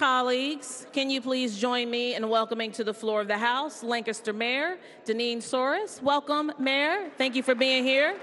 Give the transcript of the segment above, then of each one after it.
Colleagues, can you please join me in welcoming to the floor of the House Lancaster Mayor Danene Sorace? Welcome, Mayor. Thank you for being here.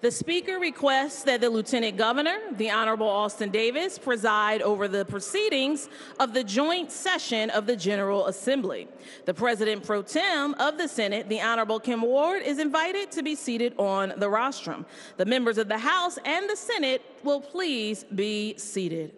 The Speaker requests that the Lieutenant Governor, the Honorable Austin Davis, preside over the proceedings of the joint session of the General Assembly. The President pro tem of the Senate, the Honorable Kim Ward, is invited to be seated on the rostrum. The members of the House and the Senate will please be seated.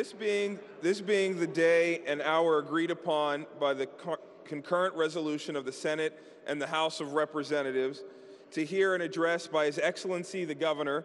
This being, this being the day and hour agreed upon by the co- concurrent resolution of the Senate and the House of Representatives to hear an address by His Excellency the Governor,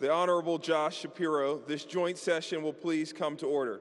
the Honorable Josh Shapiro, this joint session will please come to order.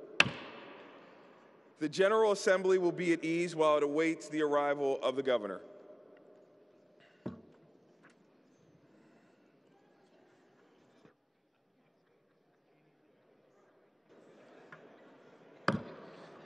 The General Assembly will be at ease while it awaits the arrival of the Governor.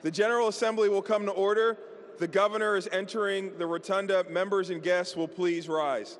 The General Assembly will come to order. The Governor is entering the rotunda. Members and guests will please rise.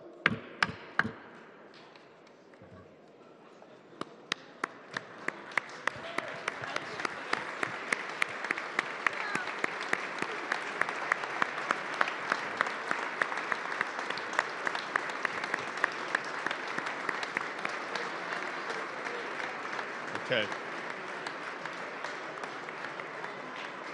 Okay.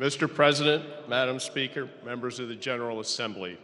Mr. President, Madam Speaker, members of the General Assembly,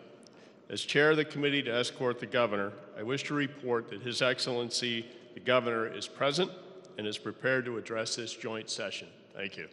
as chair of the committee to escort the governor, I wish to report that His Excellency the Governor is present and is prepared to address this joint session. Thank you.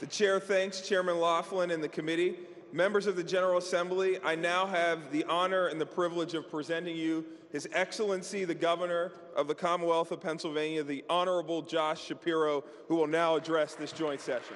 The chair thanks Chairman Laughlin and the committee. Members of the General Assembly, I now have the honor and the privilege of presenting you His Excellency the Governor of the Commonwealth of Pennsylvania, the Honorable Josh Shapiro, who will now address this joint session.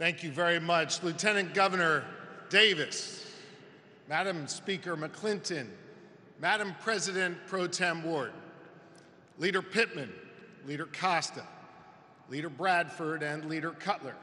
Thank you very much, Lieutenant Governor Davis, Madam Speaker McClinton, Madam President Pro Tem Ward, Leader Pittman, Leader Costa, Leader Bradford, and Leader Cutler.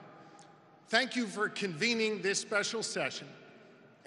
Thank you for convening this special session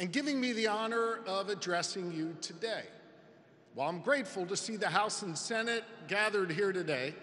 and giving me the honor of addressing you today. While I'm grateful to see the House and Senate gathered here today,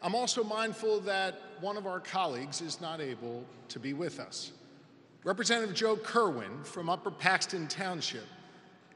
I'm also mindful that one of our colleagues is not able to be with us. Representative Joe Kerwin from Upper Paxton Township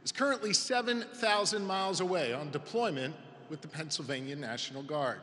is currently 7,000 miles away on deployment with the Pennsylvania National Guard.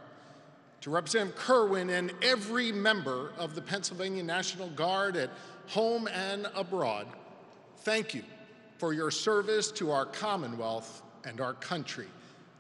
To Representative Kerwin and every member of the Pennsylvania National Guard at home and abroad, thank you for your service to our Commonwealth and our country.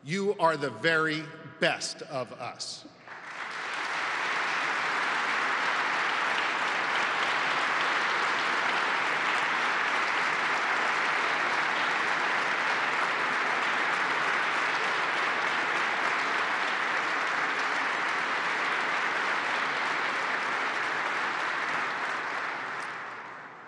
You are the very best of us.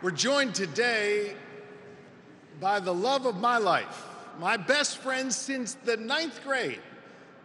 We're joined today by the love of my life, my best friend since the ninth grade,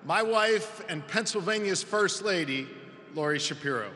my wife and Pennsylvania's First Lady, Lori Shapiro.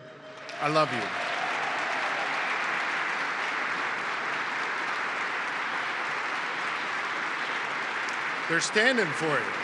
I love you. They're standing for you.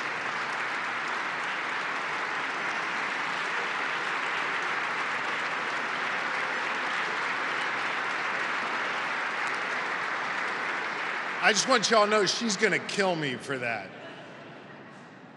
I just want y'all to know she's going to kill me for that.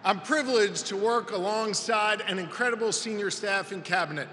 I'm privileged to work alongside an incredible senior staff and cabinet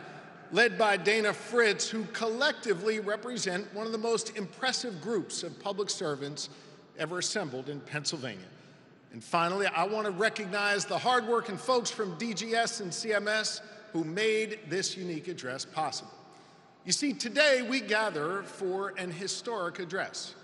led by Dana Fritz, who collectively represent one of the most impressive groups of public servants ever assembled in Pennsylvania. And finally, I want to recognize the hardworking folks from DGS and CMS who made this unique address possible. You see, today we gather for an historic address.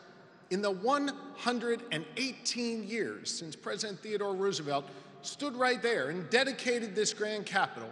In the 118 years since President Theodore Roosevelt stood right there and dedicated this grand capital,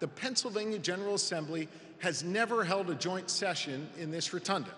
the Pennsylvania General Assembly has never held a joint session in this rotunda,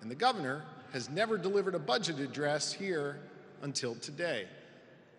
and the governor has never delivered a budget address here until today.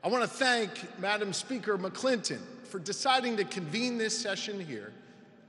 I want to thank Madam Speaker McClinton for deciding to convene this session here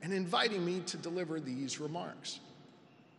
and inviting me to deliver these remarks.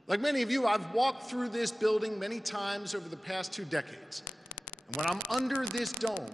Like many of you, I've walked through this building many times over the past two decades. And when I'm under this dome,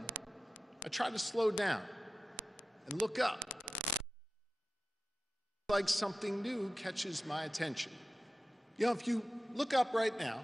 I try to slow down and look up. Like something new catches my attention. You know, if you look up right now,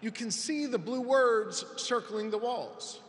you can see the blue words circling the walls.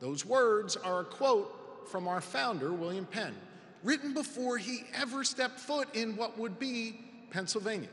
Those words are a quote from our founder, William Penn, written before he ever stepped foot in what would be Pennsylvania.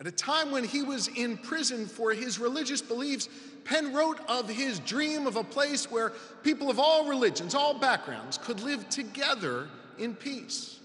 At a time when he was in prison for his religious beliefs, Penn wrote of his dream of a place where people of all religions, all backgrounds, could live together in peace.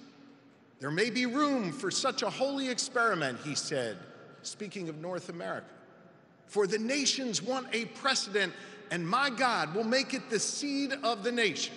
There may be room for such a holy experiment, he said, speaking of North America. For the nations want a precedent, and my God will make it the seed of the nation,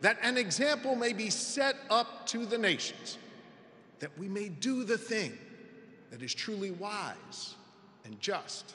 that an example may be set up to the nations, that we may do the thing that is truly wise and just.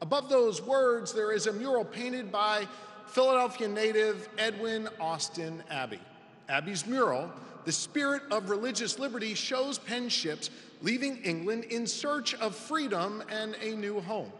Above those words, there is a mural painted by Philadelphia native Edwin Austin Abbey. Abbey's mural, The Spirit of Religious Liberty, shows Penn ships leaving England in search of freedom and a new home.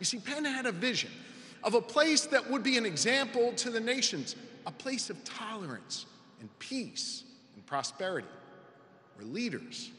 You see, Penn had a vision of a place that would be an example to the nations, a place of tolerance and peace and prosperity, where leaders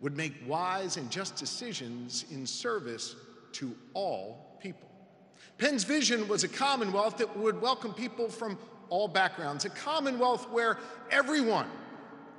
would make wise and just decisions in service to all people. Penn's vision was a commonwealth that would welcome people from all backgrounds, a commonwealth where everyone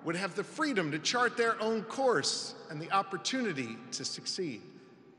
would have the freedom to chart their own course and the opportunity to succeed.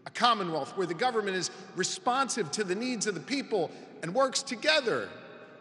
A commonwealth where the government is responsive to the needs of the people and works together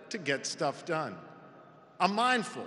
to get stuff done. I'm mindful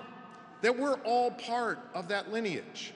that we're all part of that lineage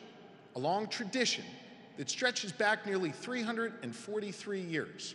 a long tradition that stretches back nearly 343 years.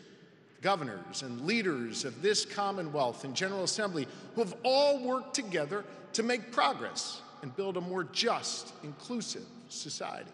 Governors and leaders of this Commonwealth and General Assembly who have all worked together to make progress and build a more just, inclusive society.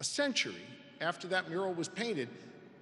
A century after that mural was painted,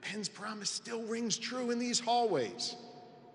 Penn's promise still rings true in these hallways.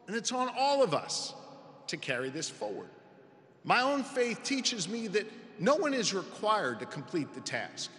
And it's on all of us to carry this forward. My own faith teaches me that no one is required to complete the task,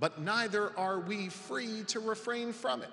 but neither are we free to refrain from it.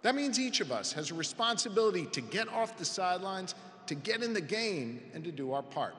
That means each of us has a responsibility to get off the sidelines, to get in the game, and to do our part.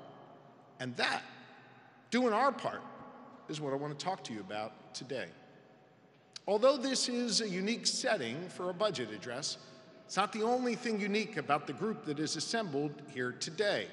And that, doing our part, is what I want to talk to you about today. Although this is a unique setting for a budget address, it's not the only thing unique about the group that is assembled here today.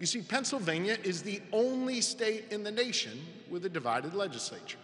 You see, Pennsylvania is the only state in the nation with a divided legislature.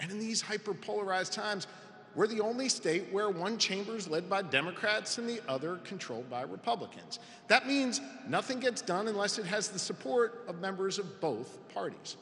And in these hyperpolarized times, we're the only state where one chamber is led by Democrats and the other controlled by Republicans. That means nothing gets done unless it has the support of members of both parties.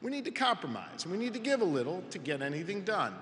We need to compromise, and we need to give a little to get anything done.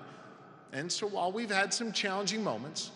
And so while we've had some challenging moments,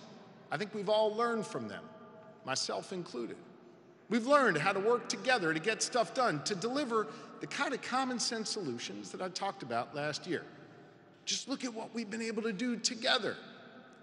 I think we've all learned from them, myself included. We've learned how to work together to get stuff done, to deliver the kind of common sense solutions that I talked about last year. Just look at what we've been able to do together.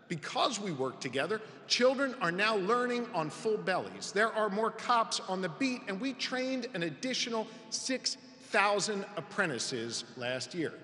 Because we work together, children are now learning on full bellies. There are more cops on the beat, and we trained an additional 6,000 apprentices last year.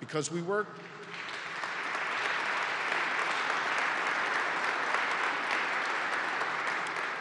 Because we work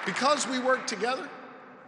Because we work together,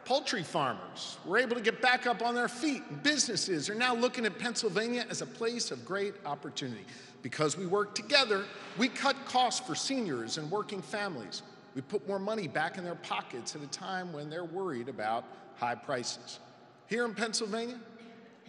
poultry farmers were able to get back up on their feet. Businesses are now looking at Pennsylvania as a place of great opportunity. Because we work together, we cut costs for seniors and working families. We put more money back in their pockets at a time when they're worried about high prices. Here in Pennsylvania,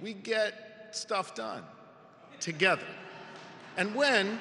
we get stuff done together. And when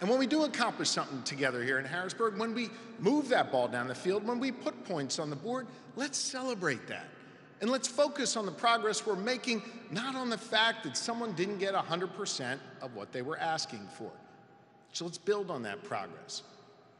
and when we do accomplish something together here in Harrisburg, when we move that ball down the field, when we put points on the board, let's celebrate that. And let's focus on the progress we're making, not on the fact that someone didn't get 100% of what they were asking for. So let's build on that progress.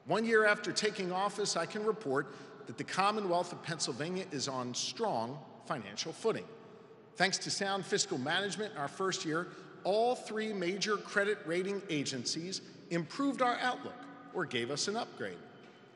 One year after taking office, I can report that the Commonwealth of Pennsylvania is on strong financial footing. Thanks to sound fiscal management in our first year, all three major credit rating agencies improved our outlook or gave us an upgrade.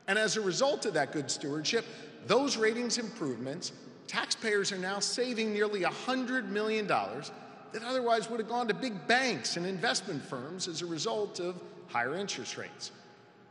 And as a result of that good stewardship, those ratings improvements, taxpayers are now saving nearly $100 million that otherwise would have gone to big banks and investment firms as a result of higher interest rates.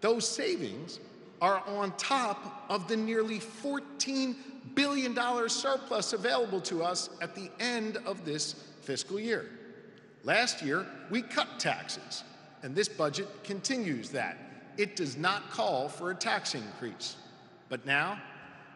Those savings are on top of the nearly $14 billion surplus available to us at the end of this fiscal year. Last year, we cut taxes and this budget continues that. It does not call for a tax increase. But now,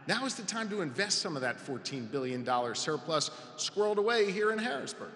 now is the time to invest some of that $14 billion surplus squirreled away here in Harrisburg.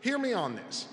Hear me on this.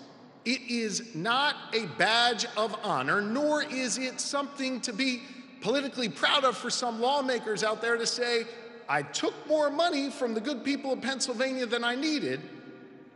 It is not a badge of honor, nor is it something to be politically proud of for some lawmakers out there to say, I took more money from the good people of Pennsylvania than I needed,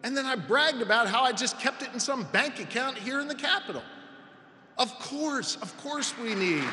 and then I bragged about how I just kept it in some bank account here in the Capitol. Of course, of course we need.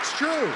It's true.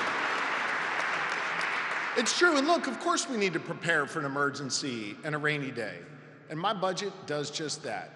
It's true. And look, of course we need to prepare for an emergency and a rainy day. And my budget does just that.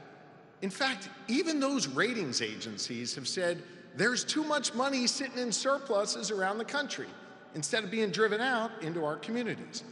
In fact, even those ratings agencies have said there's too much money sitting in surpluses around the country instead of being driven out into our communities.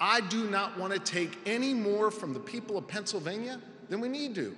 I do not want to take any more from the people of Pennsylvania than we need to.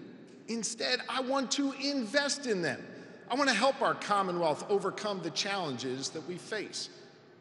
Instead, I want to invest in them. I want to help our Commonwealth overcome the challenges that we face.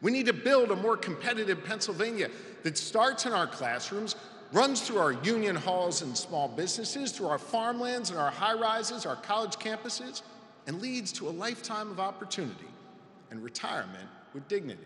We need to build a more competitive Pennsylvania that starts in our classrooms, runs through our union halls and small businesses, through our farmlands and our high rises, our college campuses, and leads to a lifetime of opportunity and retirement with dignity.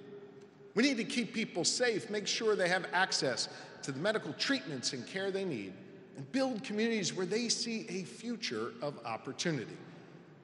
We need to keep people safe, make sure they have access to the medical treatments and care they need, and build communities where they see a future of opportunity.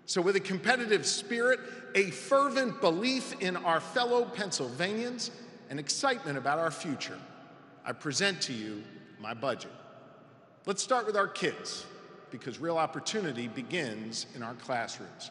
So, with a competitive spirit, a fervent belief in our fellow Pennsylvanians, and excitement about our future, I present to you my budget. Let's start with our kids, because real opportunity begins in our classrooms.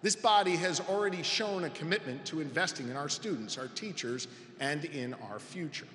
This body has already shown a commitment to investing in our students, our teachers, and in our future.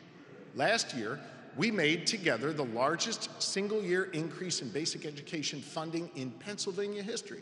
Last year, we made together the largest single year increase in basic education funding in Pennsylvania history.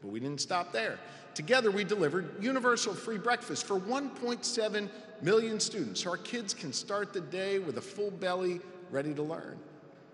But we didn't stop there. Together, we delivered universal free breakfast for 1.7 million students so our kids can start the day with a full belly ready to learn.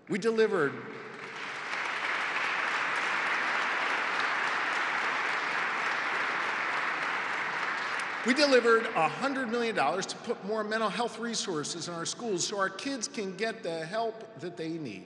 We delivered We delivered $100 million to put more mental health resources in our schools so our kids can get the help that they need.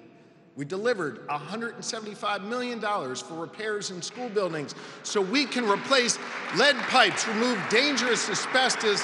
We delivered $175 million for repairs in school buildings so we can replace lead pipes, remove dangerous asbestos,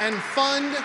and fund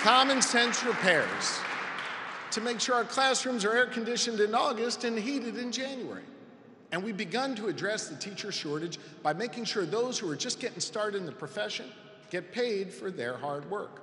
common sense repairs to make sure our classrooms are air conditioned in August and heated in January. And we've begun to address the teacher shortage by making sure those who are just getting started in the profession get paid for their hard work.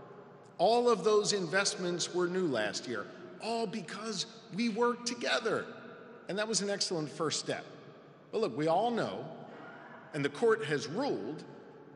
All of those investments were new last year, all because we worked together. And that was an excellent first step. But look, we all know, and the court has ruled,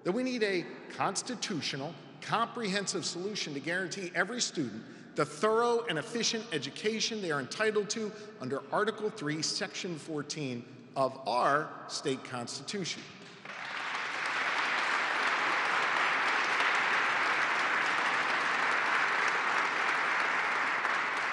that we need a constitutional, comprehensive solution to guarantee every student the thorough and efficient education they are entitled to under Article 3, Section 14 of our state constitution.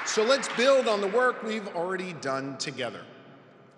So let's build on the work we've already done together.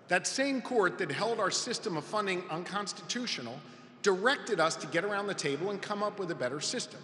That same court that held our system of funding unconstitutional directed us to get around the table and come up with a better system.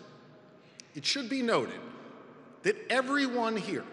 It should be noted that everyone here,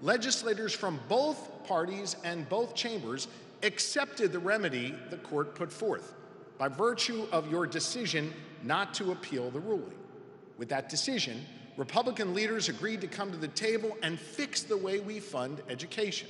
legislators from both parties and both chambers, accepted the remedy the court put forth by virtue of your decision not to appeal the ruling. With that decision, Republican leaders agreed to come to the table and fix the way we fund education.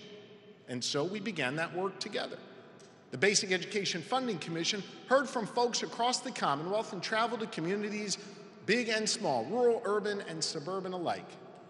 And so we began that work together. The Basic Education Funding Commission heard from folks across the Commonwealth and traveled to communities, big and small, rural, urban, and suburban alike.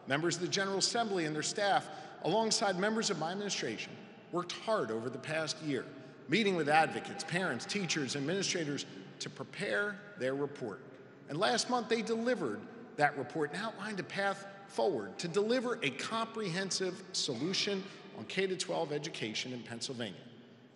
Members of the General Assembly and their staff, alongside members of my administration, worked hard over the past year, meeting with advocates, parents, teachers, administrators to prepare their report. And last month, they delivered that report and outlined a path forward to deliver a comprehensive solution on K 12 education in Pennsylvania.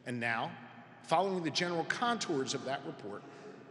And now, following the general contours of that report,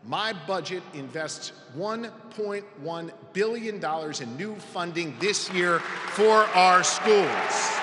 my budget invests $1.1 billion in new funding this year for our schools.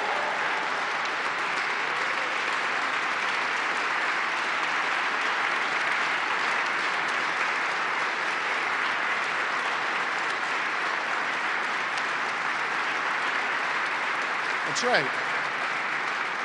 That's right.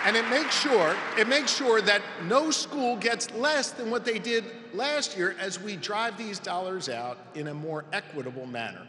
And it makes sure, it makes sure that no school gets less than what they did last year as we drive these dollars out in a more equitable manner.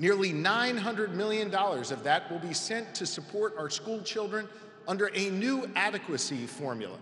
Nearly $900 million of that will be sent to support our school children under a new adequacy formula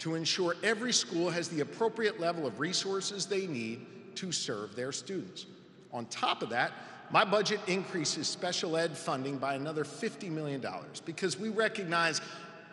to ensure every school has the appropriate level of resources they need to serve their students. On top of that, my budget increases special ed funding by another $50 million because we recognize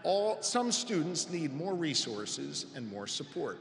all, some students need more resources and more support.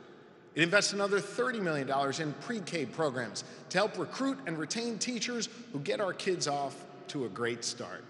It invests another $30 million in pre-K programs to help recruit and retain teachers who get our kids off to a great start.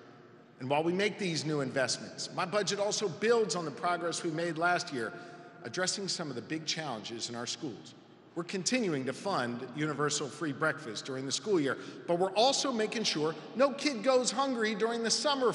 And while we make these new investments, my budget also builds on the progress we made last year, addressing some of the big challenges in our schools. We're continuing to fund universal free breakfast during the school year, but we're also making sure no kid goes hungry during the summer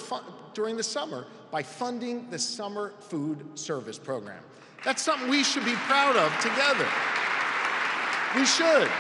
during the summer by funding the summer food service program. That's something we should be proud of together. We should.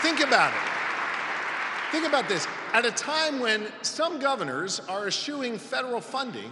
Think about it. Think about this. At a time when some governors are eschewing federal funding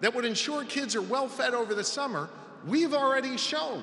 that would ensure kids are well fed over the summer, we've already shown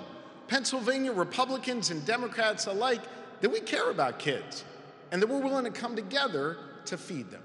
Pennsylvania Republicans and Democrats alike that we care about kids and that we're willing to come together to feed them.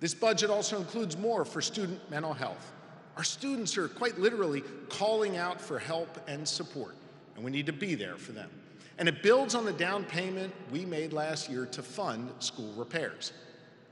This budget also includes more for student mental health. Our students are quite literally calling out for help and support, and we need to be there for them. And it builds on the down payment we made last year to fund school repairs.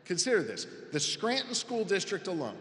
Consider this the Scranton School District alone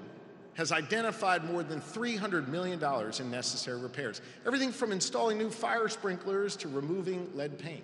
has identified more than $300 million in necessary repairs, everything from installing new fire sprinklers to removing lead paint.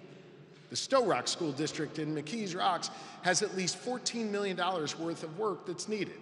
The Sto-Rox School District in McKees Rocks has at least $14 million worth of work that's needed.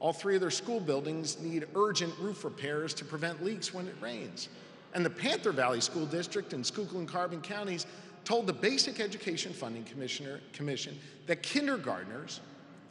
All three of their school buildings need urgent roof repairs to prevent leaks when it rains. And the Panther Valley School District in Schuylkill and Carbon counties told the Basic Education Funding Commissioner, Commission that kindergartners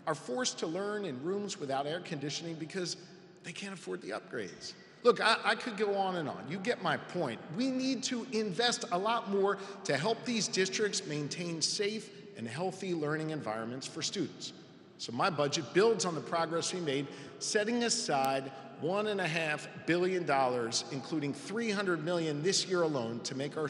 are forced to learn in rooms without air conditioning because they can't afford the upgrades. Look, I, I, could go on and on. You get my point. We need to invest a lot more to help these districts maintain safe and healthy learning environments for students. So my budget builds on the progress we made, setting aside $1.5 billion, including 300 million this year alone, to make our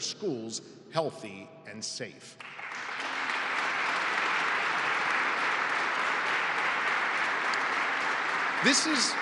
schools healthy and safe. This is,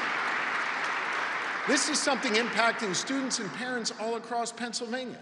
this is something impacting students and parents all across Pennsylvania.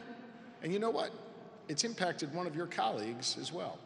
And you know what? It's impacted one of your colleagues as well.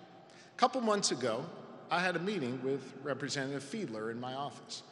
A couple months ago, I had a meeting with Representative Fiedler in my office.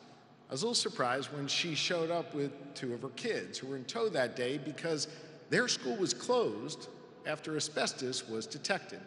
I was a little surprised when she showed up with two of her kids who were in tow that day because their school was closed after asbestos was detected.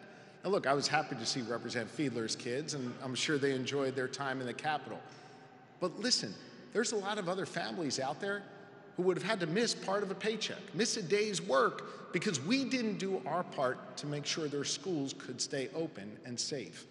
Now, look, I was happy to see Representative Fiedler's kids, and I'm sure they enjoyed their time in the Capitol. But listen, there's a lot of other families out there who would have had to miss part of a paycheck, miss a day's work, because we didn't do our part to make sure their schools could stay open and safe.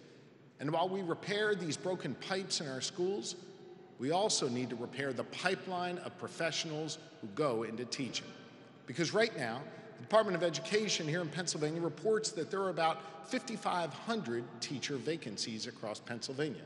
And while we repair these broken pipes in our schools, we also need to repair the pipeline of professionals who go into teaching. Because right now, the Department of Education here in Pennsylvania reports that there are about 5,500 teacher vacancies across Pennsylvania.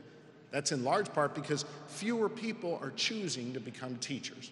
That's in large part because fewer people are choosing to become teachers.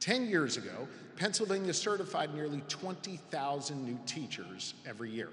Ten years ago, Pennsylvania certified nearly 20,000 new teachers every year.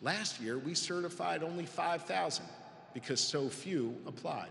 Last year, we certified only 5,000 because so few applied.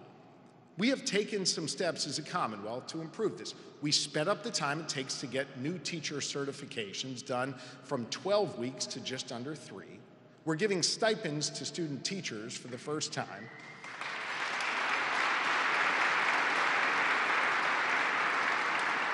We have taken some steps as a Commonwealth to improve this. We sped up the time it takes to get new teacher certifications done from 12 weeks to just under three. We're giving stipends to student teachers for the first time.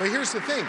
But here's the thing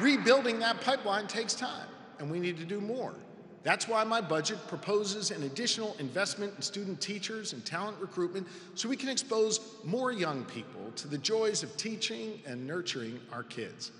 rebuilding that pipeline takes time, and we need to do more. That's why my budget proposes an additional investment in student teachers and talent recruitment so we can expose more young people to the joys of teaching and nurturing our kids.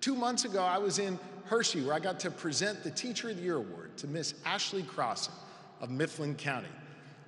Two months ago, I was in Hershey where I got to present the Teacher of the Year Award to Miss Ashley Crossan of Mifflin County.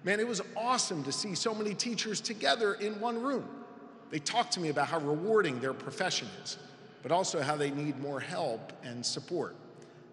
Man, it was awesome to see so many teachers together in one room. They talked to me about how rewarding their profession is but also how they need more help and support.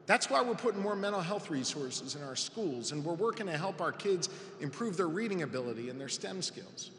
That's why we're putting more mental health resources in our schools, and we're working to help our kids improve their reading ability and their STEM skills.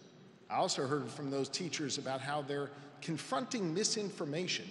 I also heard from those teachers about how they're confronting misinformation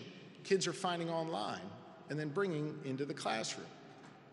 kids are finding online and then bringing into the classroom.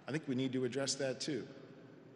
I think we need to address that too.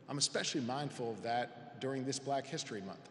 I'm especially mindful of that during this Black History Month.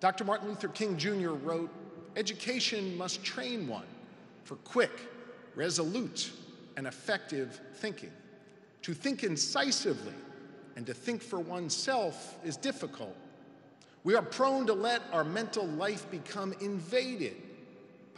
Dr. Martin Luther King Jr. wrote, Education must train one for quick, resolute, and effective thinking. To think incisively and to think for oneself is difficult. We are prone to let our mental life become invaded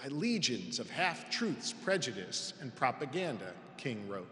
by legions of half truths, prejudice, and propaganda, King wrote.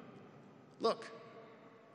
Look,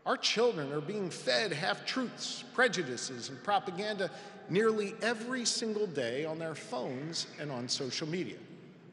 our children are being fed half truths, prejudices, and propaganda nearly every single day on their phones and on social media.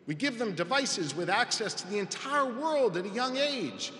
We give them devices with access to the entire world at a young age,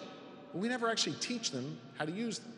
but we never actually teach them how to use them.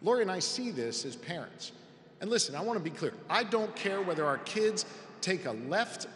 Lori and I see this as parents. And listen, I want to be clear. I don't care whether our kids take a left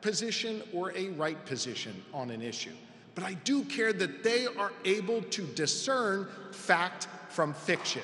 position or a right position on an issue, but I do care that they are able to discern fact from fiction.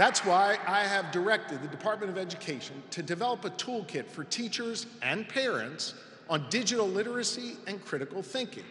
That's why I have directed the Department of Education to develop a toolkit for teachers and parents on digital literacy and critical thinking.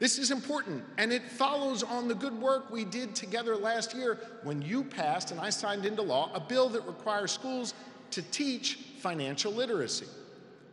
This is important, and it follows on the good work we did together last year when you passed and I signed into law a bill that requires schools to teach financial literacy.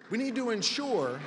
We need to ensure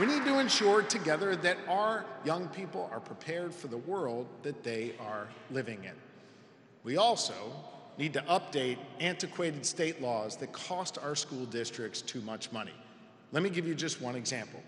We need to ensure together that our young people are prepared for the world that they are living in. We also need to update antiquated state laws that cost our school districts too much money. Let me give you just one example.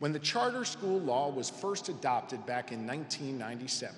When the charter school law was first adopted back in 1997,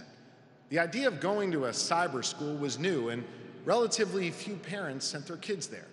the idea of going to a cyber school was new and relatively few parents sent their kids there.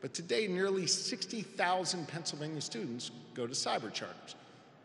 But today, nearly 60,000 Pennsylvania students go to cyber charters.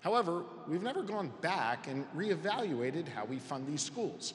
However, we've never gone back and reevaluated how we fund these schools.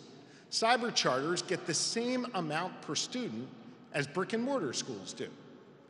Cyber charters get the same amount per student as brick and mortar schools do.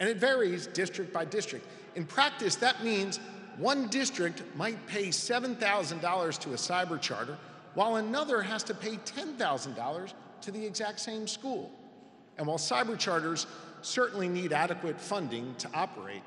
And it varies district by district. In practice, that means one district might pay $7,000 to a cyber charter, while another has to pay $10,000 to the exact same school. And while cyber charters certainly need adequate funding to operate,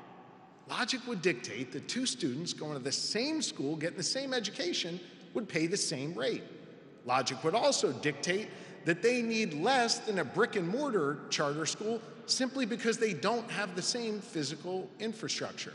logic would dictate that two students going to the same school, getting the same education, would pay the same rate. Logic would also dictate that they need less than a brick and mortar charter school simply because they don't have the same physical infrastructure.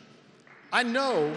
I know.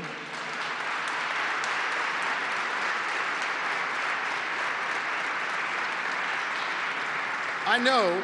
I know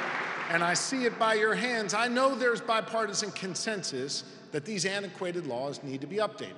and I see it by your hands, I know there's bipartisan consensus that these antiquated laws need to be updated.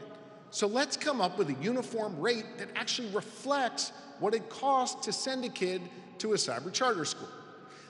So let's come up with a uniform rate that actually reflects what it costs to send a kid to a cyber charter school.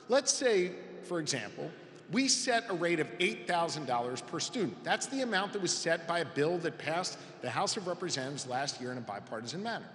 Let's say, for example, we set a rate of $8,000 per student. That's the amount that was set by a bill that passed the House of Representatives last year in a bipartisan manner.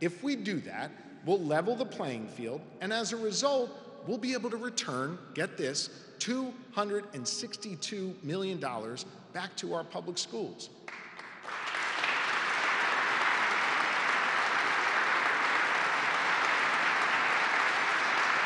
If we do that, we'll level the playing field, and as a result, we'll be able to return, get this, $262 million back to our public schools.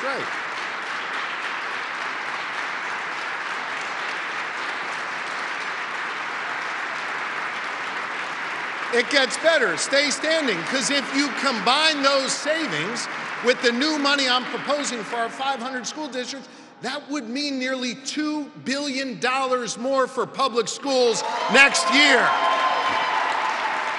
Great. It gets better. Stay standing, because if you combine those savings with the new money I'm proposing for our 500 school districts, that would mean nearly $2 billion more for public schools next year.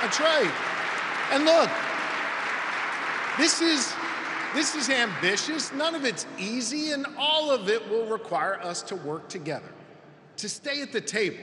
That's right. And look, this is this is ambitious, none of it's easy, and all of it will require us to work together to stay at the table,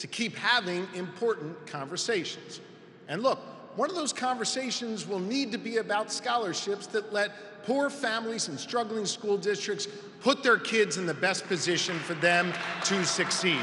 to keep having important conversations. And look, one of those conversations will need to be about scholarships that let poor families and struggling school districts put their kids in the best position for them to succeed.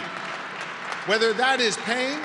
Whether that is paying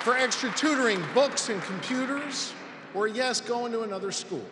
for extra tutoring, books, and computers, or yes, going to another school.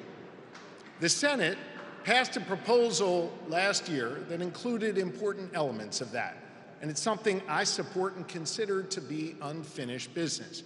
The Senate passed a proposal last year that included important elements of that and it's something I support and consider to be unfinished business.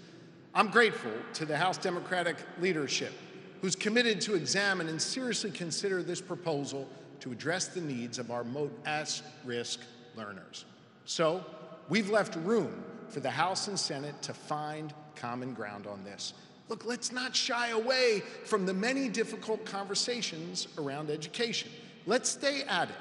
I'm grateful to the House Democratic leadership who's committed to examine and seriously consider this proposal to address the needs of our most at-risk learners. So, we've left room for the House and Senate to find common ground on this. Look, let's not shy away from the many difficult conversations around education. Let's stay at it.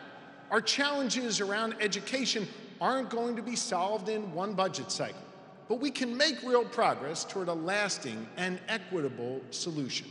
Our challenges around education aren't going to be solved in one budget cycle, but we can make real progress toward a lasting and equitable solution.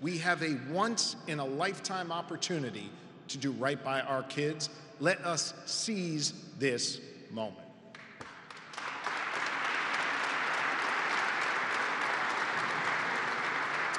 We have a once in a lifetime opportunity to do right by our kids. Let us seize this moment.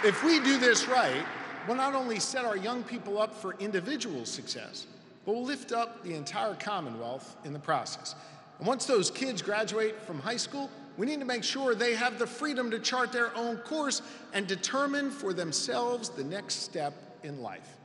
If we do this right, we'll not only set our young people up for individual success, but will lift up the entire Commonwealth in the process. And once those kids graduate from high school, we need to make sure they have the freedom to chart their own course and determine for themselves the next step in life.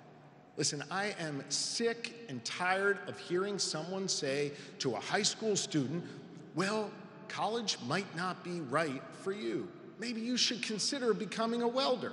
Listen, I am sick and tired of hearing someone say to a high school student, well, college might not be right for you. Maybe you should consider becoming a welder.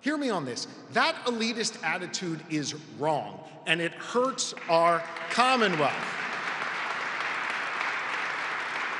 Hear me on this. That elitist attitude is wrong, and it hurts our Commonwealth.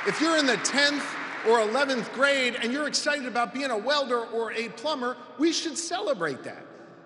If you're in the 10th or 11th grade and you're excited about being a welder or a plumber, we should celebrate that.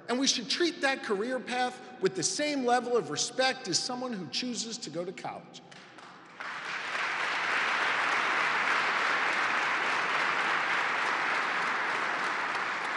And we should treat that career path with the same level of respect as someone who chooses to go to college.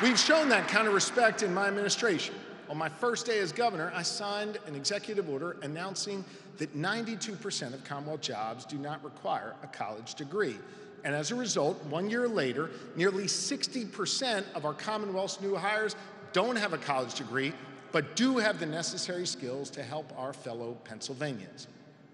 We've shown that kind of respect in my administration. On my first day as governor, I signed an executive order announcing that 92% of Commonwealth jobs do not require a college degree. And as a result, one year later, nearly 60% of our Commonwealth's new hires don't have a college degree, but do have the necessary skills to help our fellow Pennsylvanians.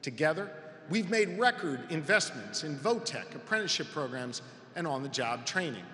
Together, we've made record investments in vo-tech apprenticeship programs and on-the-job training.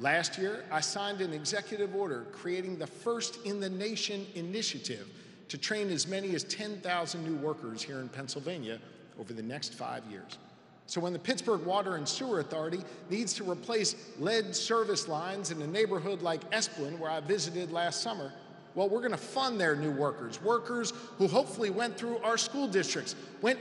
Last year, I signed an executive order creating the first in the nation initiative to train as many as 10,000 new workers here in Pennsylvania over the next five years. So when the Pittsburgh Water and Sewer Authority needs to replace lead service lines in a neighborhood like Esplen, where I visited last summer, well, we're going to fund their new workers, workers who hopefully went through our school districts, went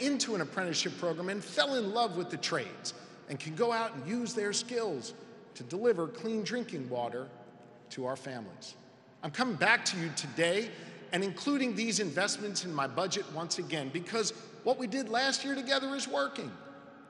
into an apprenticeship program, and fell in love with the trades, and can go out and use their skills to deliver clean drinking water to our families. I'm coming back to you today and including these investments in my budget once again because what we did last year together is working.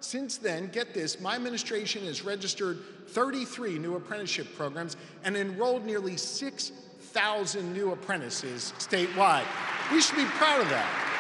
Since then, get this, my administration has registered 33 new apprenticeship programs and enrolled nearly 6,000 new apprentices statewide. We should be proud of that.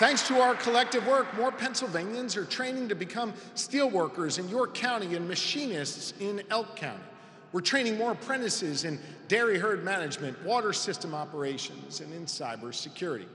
Thanks to our collective work, more Pennsylvanians are training to become steelworkers in York County and machinists in Elk County. We're training more apprentices in dairy herd management, water system operations, and in cybersecurity.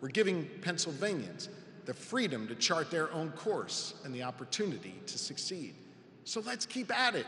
We're giving Pennsylvanians the freedom to chart their own course and the opportunity to succeed. So let's keep at it.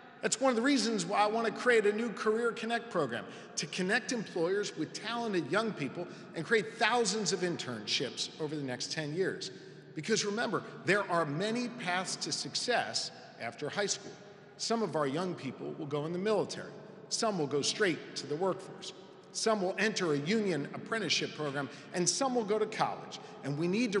That's one of the reasons why I want to create a new Career Connect program to connect employers with talented young people and create thousands of internships over the next 10 years. Because remember, there are many paths to success after high school. Some of our young people will go in the military, some will go straight to the workforce. Some will enter a union apprenticeship program, and some will go to college. And we need to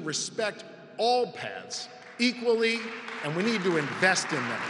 respect all paths equally, and we need to invest in them.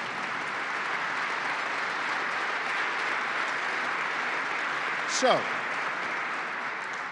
So,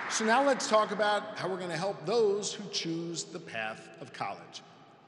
so now let's talk about how we're going to help those who choose the path of college.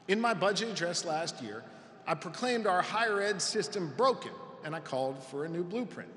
In my budget address last year, I proclaimed our higher ed system broken, and I called for a new blueprint.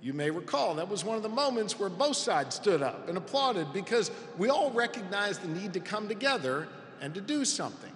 You may recall that was one of the moments where both sides stood up and applauded because we all recognized the need to come together and to do something.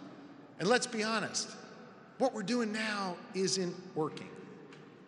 And let's be honest, what we're doing now isn't working.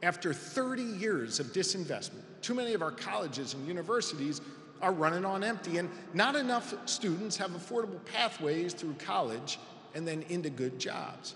After 30 years of disinvestment, too many of our colleges and universities are running on empty, and not enough students have affordable pathways through college and then into good jobs.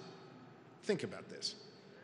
Think about this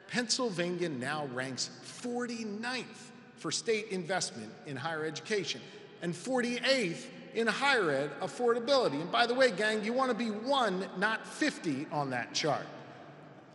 Pennsylvania now ranks 49th for state investment in higher education, and 48th in higher ed affordability. And by the way, gang, you want to be one, not 50 on that chart.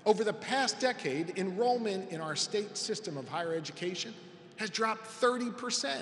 Over the past decade, enrollment in our state system of higher education has dropped 30%,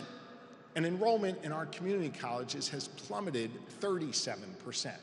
and enrollment in our community colleges has plummeted 37%.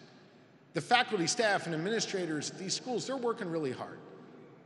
The faculty, staff, and administrators at these schools, they're working really hard,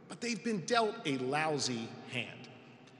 but they've been dealt a lousy hand.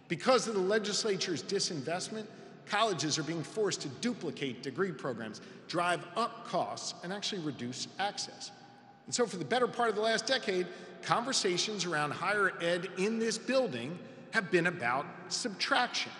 Because of the legislature's disinvestment, colleges are being forced to duplicate degree programs, drive up costs, and actually reduce access. And so, for the better part of the last decade, conversations around higher ed in this building have been about subtraction,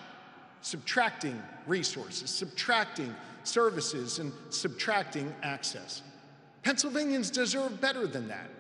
subtracting resources, subtracting services, and subtracting access. Pennsylvanians deserve better than that.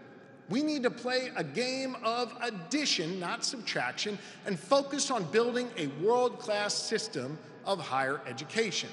We need to play a game of addition, not subtraction, and focus on building a world class system of higher education.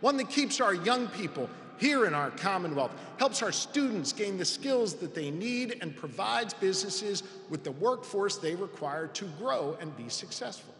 One that keeps our young people here in our Commonwealth, helps our students gain the skills that they need, and provides businesses with the workforce they require to grow and be successful.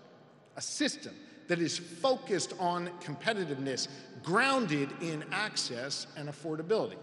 A system that is focused on competitiveness, grounded in access and affordability.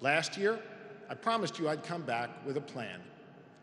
Last year, I promised you I'd come back with a plan.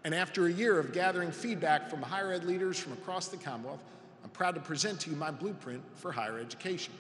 And after a year of gathering feedback from higher ed leaders from across the Commonwealth, I'm proud to present to you my blueprint for higher education.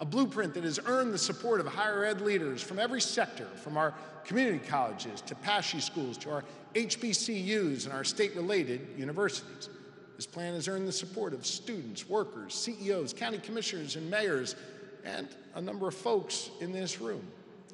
A blueprint that has earned the support of higher ed leaders from every sector, from our community colleges to PASSHE schools to our HBCUs and our state related universities. This plan has earned the support of students, workers, CEOs, county commissioners, and mayors, and a number of folks in this room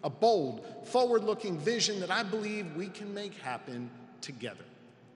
a bold, forward looking vision that I believe we can make happen together.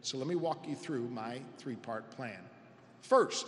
So let me walk you through my three part plan. First,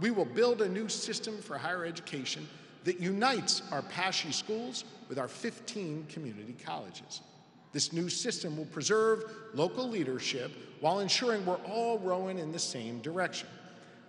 we will build a new system for higher education that unites our PASSHE schools with our 15 community colleges. This new system will preserve local leadership while ensuring we're all rowing in the same direction.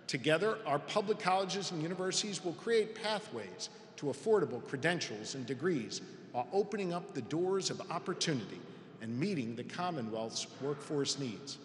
Together, our public colleges and universities will create pathways to affordable credentials and degrees while opening up the doors of opportunity and meeting the Commonwealth's workforce needs.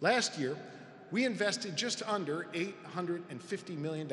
Last year, we invested just under $850 million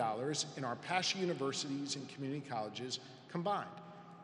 in our PASSHE universities and community colleges combined.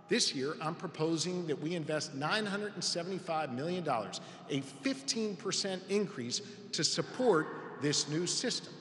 This year, I'm proposing that we invest $975 million, a 15% increase to support this new system.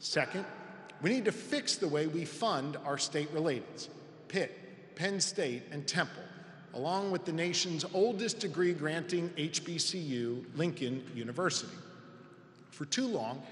Second, we need to fix the way we fund our state relateds. Pitt, Penn State, and Temple, along with the nation's oldest degree granting HBCU, Lincoln University. For too long,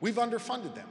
we've underfunded them.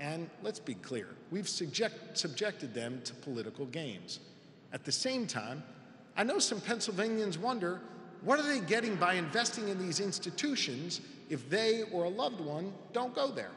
And let's be clear, we've subject, subjected them to political games. At the same time, I know some Pennsylvanians wonder What are they getting by investing in these institutions if they or a loved one don't go there?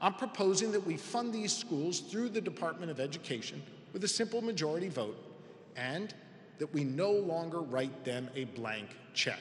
I'm proposing that we fund these schools through the Department of Education with a simple majority vote and that we no longer write them a blank check.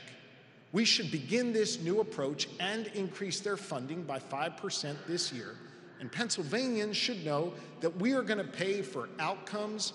We should begin this new approach and increase their funding by 5% this year. And Pennsylvanians should know that we are going to pay for outcomes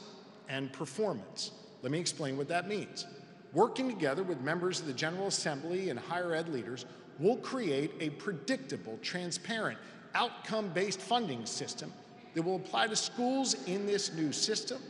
and performance. Let me explain what that means. Working together with members of the General Assembly and higher ed leaders, we'll create a predictable, transparent, outcome based funding system that will apply to schools in this new system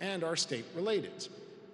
and our state relateds.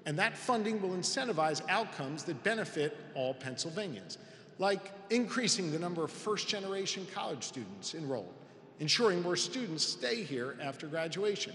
And that funding will incentivize outcomes that benefit all Pennsylvanians, like increasing the number of first generation college students enrolled, ensuring more students stay here after graduation,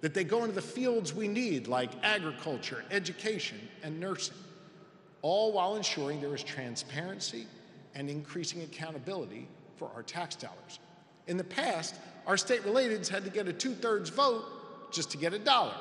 that they go into the fields we need, like agriculture, education, and nursing, all while ensuring there is transparency and increasing accountability for our tax dollars. In the past, our state relateds had to get a two thirds vote just to get a dollar.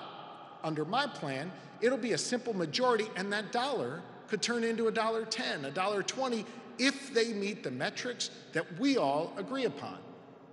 Under my plan, it'll be a simple majority, and that dollar could turn into a dollar 10, a dollar 20 if they meet the metrics that we all agree upon.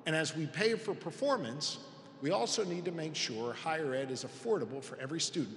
And as we pay for performance, we also need to make sure higher ed is affordable for every student,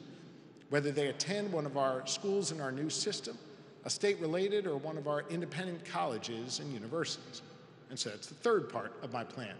whether they attend one of our schools in our new system, a state related, or one of our independent colleges and universities. And so that's the third part of my plan.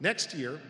Next year,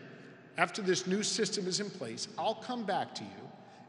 after this new system is in place, I'll come back to you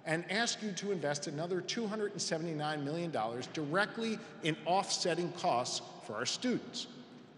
and ask you to invest another $279 million directly in offsetting costs for our students.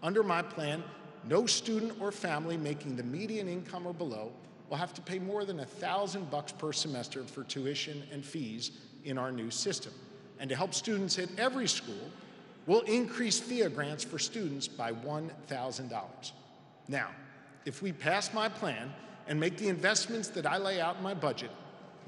Under my plan, no student or family making the median income or below will have to pay more than 1,000 bucks per semester for tuition and fees in our new system. And to help students at every school, we'll increase PHEAA grants for students by $1,000. Now, if we pass my plan and make the investments that I lay out in my budget,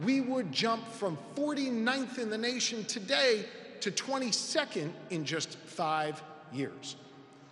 we would jump from 49th in the nation today to 22nd in just five years.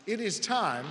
It is time.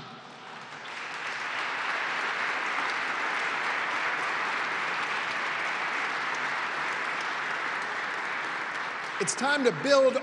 It's time to build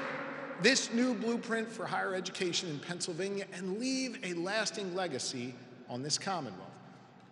this new blueprint for higher education in Pennsylvania and leave a lasting legacy on this Commonwealth.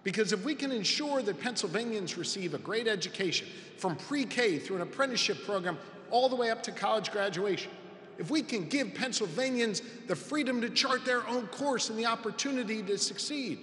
Because if we can ensure that Pennsylvanians receive a great education from pre K through an apprenticeship program all the way up to college graduation, if we can give Pennsylvanians the freedom to chart their own course and the opportunity to succeed,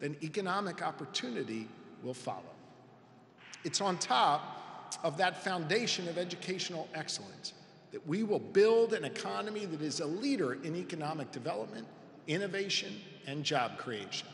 then economic opportunity will follow. It's on top of that foundation of educational excellence that we will build an economy that is a leader in economic development, innovation, and job creation.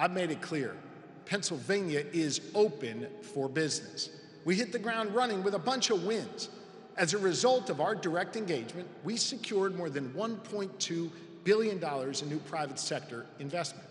I've made it clear Pennsylvania is open for business. We hit the ground running with a bunch of wins. As a result of our direct engagement, we secured more than $1.2 billion in new private sector investment.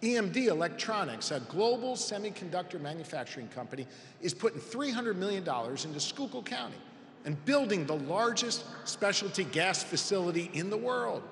EMD Electronics, a global semiconductor manufacturing company, is putting $300 million into Schuylkill County and building the largest specialty gas facility in the world.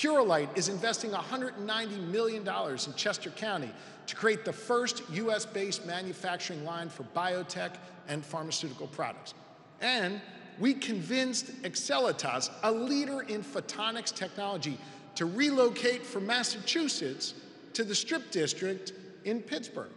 Purolite is investing $190 million in Chester County to create the first US based manufacturing line for biotech and pharmaceutical products. And we convinced Excelitas, a leader in photonics technology, to relocate from Massachusetts to the Strip District in Pittsburgh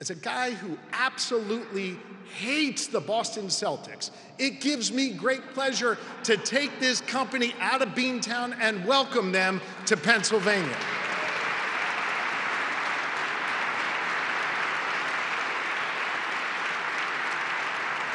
as a guy who absolutely hates the Boston Celtics, it gives me great pleasure to take this company out of Beantown and welcome them to Pennsylvania.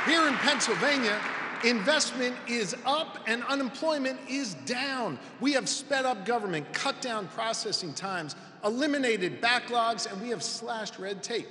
Here in Pennsylvania, investment is up and unemployment is down. We have sped up government, cut down processing times, eliminated backlogs, and we have slashed red tape.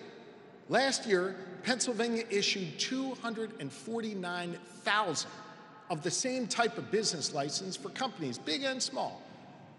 Last year, Pennsylvania issued 249,000 of the same type of business license for companies, big and small.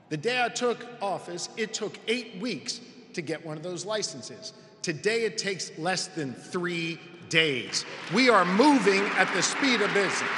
The day I took office, it took eight weeks to get one of those licenses. Today, it takes less than three days. We are moving at the speed of business.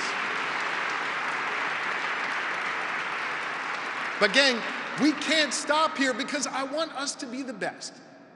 But, gang, we can't stop here because I want us to be the best.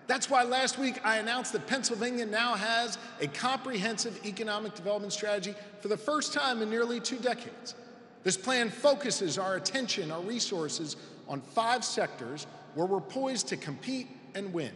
That's why last week I announced that Pennsylvania now has a comprehensive economic development strategy for the first time in nearly two decades. This plan focuses our attention, our resources on five sectors where we're poised to compete and win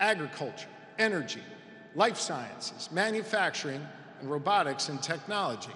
agriculture, energy, life sciences, manufacturing, and robotics and technology.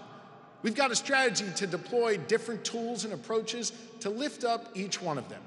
We've got a strategy to deploy different tools and approaches to lift up each one of them.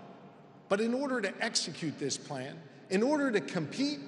But in order to execute this plan, in order to compete,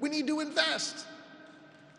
we need to invest.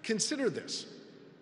Consider this.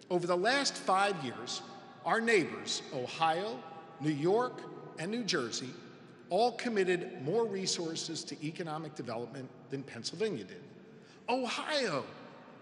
Over the last five years, our neighbors, Ohio, New York, and New Jersey, all committed more resources to economic development than Pennsylvania did. Ohio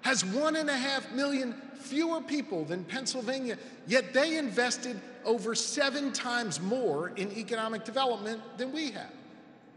has one and a half million fewer people than Pennsylvania, yet they invested over seven times more in economic development than we have.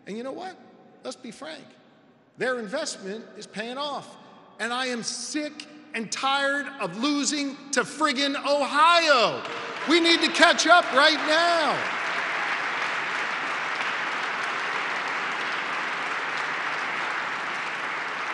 And you know what? Let's be frank. Their investment is paying off. And I am sick and tired of losing to friggin' Ohio. We need to catch up right now.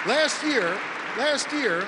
Last year, Last year,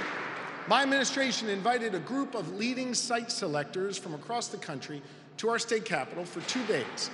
my administration invited a group of leading site selectors from across the country to our state capitol for two days,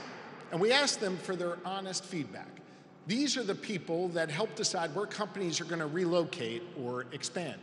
and we asked them for their honest feedback. These are the people that help decide where companies are going to relocate or expand.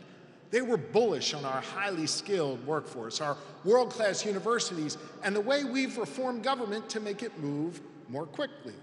They were bullish on our highly skilled workforce, our world class universities, and the way we've reformed government to make it move more quickly.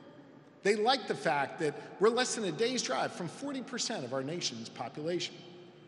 They like the fact that we're less than a day's drive from 40% of our nation's population.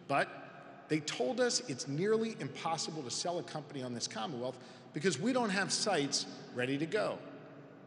But they told us it's nearly impossible to sell a company on this Commonwealth because we don't have sites ready to go.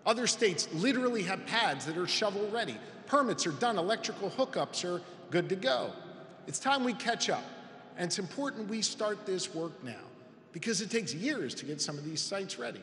Other states literally have pads that are shovel ready. Permits are done, electrical hookups are good to go. It's time we catch up, and it's important we start this work now because it takes years to get some of these sites ready.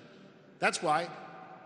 That's why,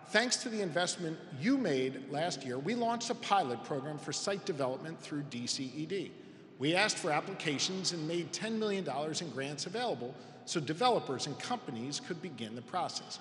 thanks to the investment you made last year, we launched a pilot program for site development through DCED. We asked for applications and made $10 million in grants available so developers and companies could begin the process.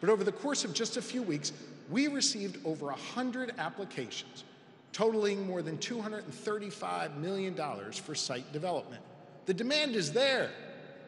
But over the course of just a few weeks, we received over 100 applications, totaling more than $235 million for site development. The demand is there.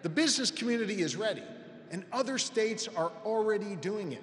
The business community is ready, and other states are already doing it.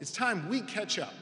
It's time we catch up.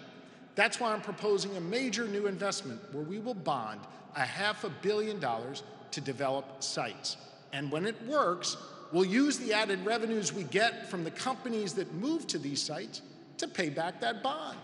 That's why I'm proposing a major new investment where we will bond a half a billion dollars to develop sites. And when it works, we'll use the added revenues we get from the companies that move to these sites to pay back that bond.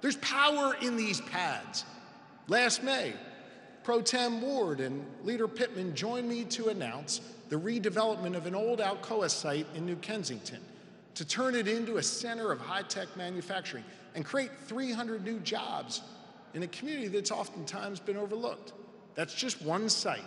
There's power in these pads. Last May, Pro Tem Ward and Leader Pittman joined me to announce the redevelopment of an old Alcoa site in New Kensington to turn it into a center of high tech manufacturing and create 300 new jobs in a community that's oftentimes been overlooked. That's just one site.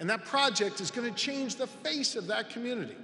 And that project is going to change the face of that community.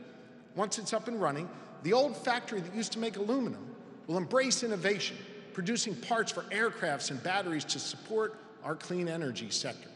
Once it's up and running, the old factory that used to make aluminum will embrace innovation, producing parts for aircrafts and batteries to support our clean energy sector.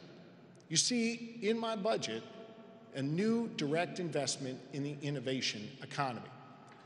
You see, in my budget, a new direct investment in the innovation economy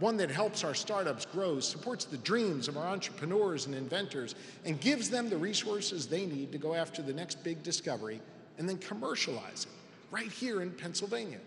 one that helps our startups grow, supports the dreams of our entrepreneurs and inventors, and gives them the resources they need to go after the next big discovery and then commercialize it right here in Pennsylvania.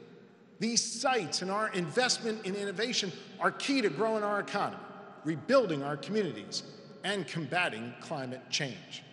These sites and our investment in innovation are key to growing our economy, rebuilding our communities, and combating climate change.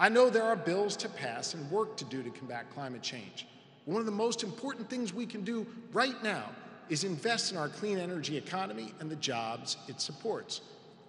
I know there are bills to pass and work to do to combat climate change. One of the most important things we can do right now is invest in our clean energy economy and the jobs it supports.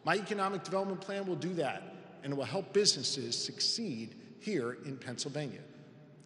My economic development plan will do that, and it will help businesses succeed here in Pennsylvania.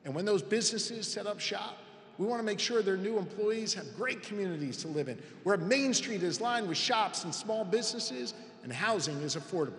And when those businesses set up shop, we want to make sure their new employees have great communities to live in, where Main Street is lined with shops and small businesses and housing is affordable.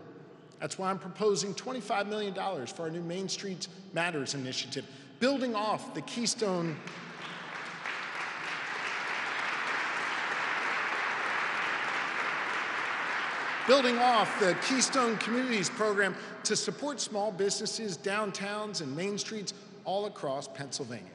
That's why I'm proposing $25 million for our new Main Street Matters initiative, building off the Keystone building off the Keystone Communities program to support small businesses, downtowns, and main streets all across Pennsylvania.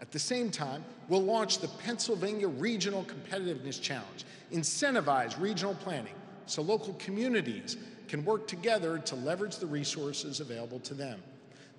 At the same time, we'll launch the Pennsylvania Regional Competitiveness Challenge, incentivize regional planning so local communities can work together to leverage the resources available to them.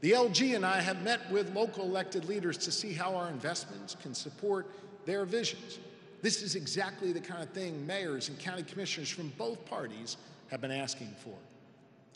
The LG and I have met with local elected leaders to see how our investments can support their visions. This is exactly the kind of thing mayors and county commissioners from both parties have been asking for.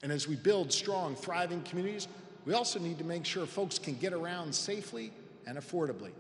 And as we build strong, thriving communities, we also need to make sure folks can get around safely and affordably.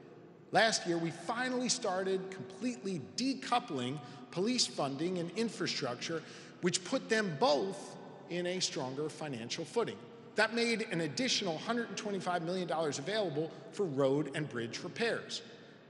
Last year, we finally started completely decoupling police funding and infrastructure, which put them both in a stronger financial footing. That made an additional $125 million available for road and bridge repairs.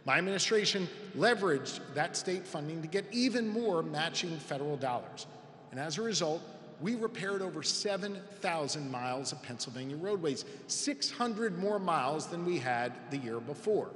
My administration leveraged that state funding to get even more matching federal dollars. And as a result, we repaired over 7,000 miles of Pennsylvania roadways, 600 more miles than we had the year before.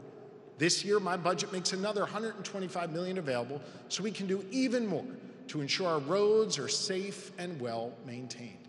This year, my budget makes another 125 million available so we can do even more to ensure our roads are safe and well maintained.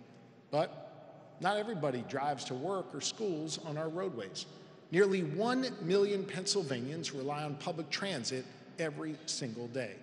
But not everybody drives to work or schools on our roadways. Nearly 1 million Pennsylvanians rely on public transit every single day.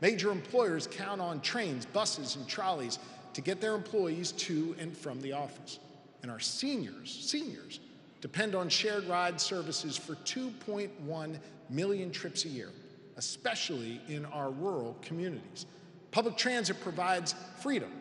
Major employers count on trains, buses, and trolleys to get their employees to and from the office. And our seniors, seniors, depend on shared ride services for 2.1 million trips a year, especially in our rural communities. Public transit provides freedom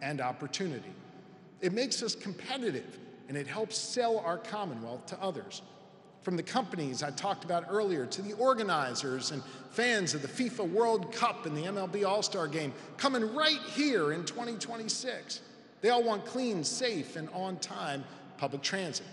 and opportunity. It makes us competitive and it helps sell our Commonwealth to others. From the companies I talked about earlier to the organizers and fans of the FIFA World Cup and the MLB All Star Game coming right here in 2026. They all want clean, safe, and on time public transit.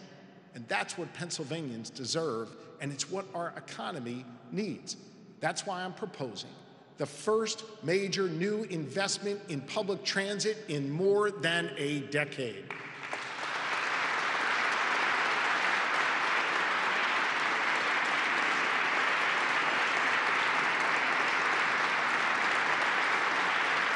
And that's what Pennsylvanians deserve, and it's what our economy needs. That's why I'm proposing the first major new investment in public transit in more than a decade.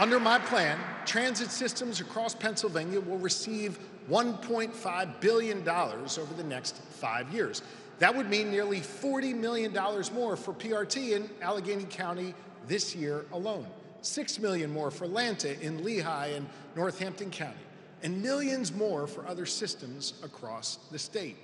Under my plan, transit systems across Pennsylvania will receive $1.5 billion over the next five years. That would mean nearly $40 million more for PRT in Allegheny County this year alone, 6 million more for Lanta in Lehigh and Northampton County, and millions more for other systems across the state.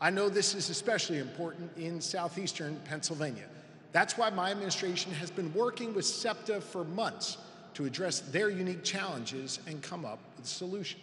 I know this is especially important in southeastern Pennsylvania. That's why my administration has been working with SEPTA for months to address their unique challenges and come up with a solution.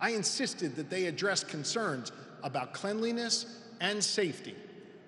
I insisted that they address concerns about cleanliness and safety.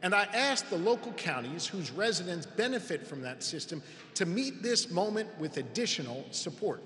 And I asked the local counties whose residents benefit from that system to meet this moment with additional support.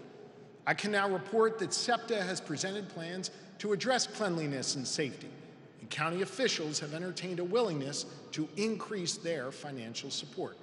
I can now report that SEPTA has presented plans to address cleanliness and safety, and county officials have entertained a willingness to increase their financial support.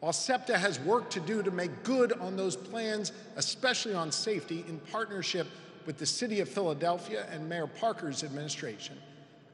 While SEPTA has work to do to make good on those plans, especially on safety, in partnership with the City of Philadelphia and Mayor Parker's administration,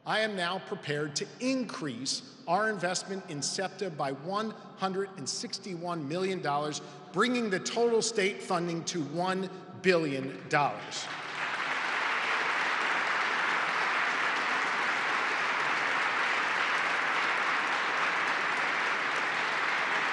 I am now prepared to increase our investment in SEPTA by $161 million, bringing the total state funding to $1 billion.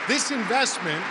This investment,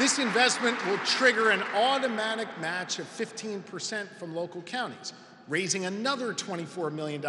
this investment will trigger an automatic match of 15% from local counties, raising another $24 million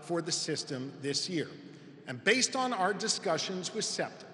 for the system this year. And based on our discussions with SEPTA,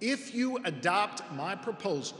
if you adopt my proposal,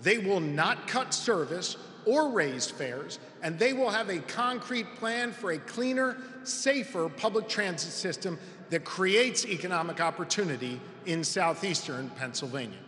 they will not cut service or raise fares, and they will have a concrete plan for a cleaner, safer public transit system that creates economic opportunity in southeastern Pennsylvania.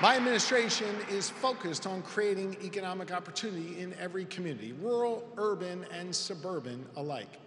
My administration is focused on creating economic opportunity in every community, rural, urban, and suburban alike.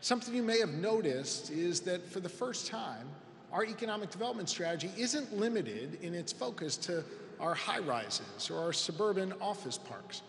Something you may have noticed is that for the first time, our economic development strategy isn't limited in its focus to our high rises or our suburban office parks.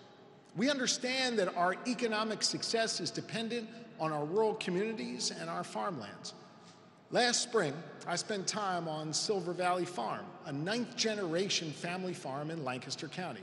We understand that our economic success is dependent on our rural communities and our farmlands. Last spring, I spent time on Silver Valley Farm, a ninth generation family farm in Lancaster County.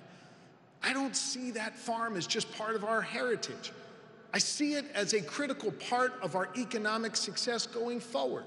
I don't see that farm as just part of our heritage. I see it as a critical part of our economic success going forward.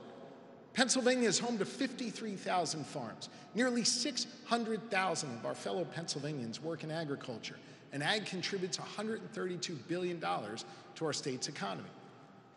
Pennsylvania is home to 53,000 farms. Nearly 600,000 of our fellow Pennsylvanians work in agriculture, and ag contributes $132 billion to our state's economy.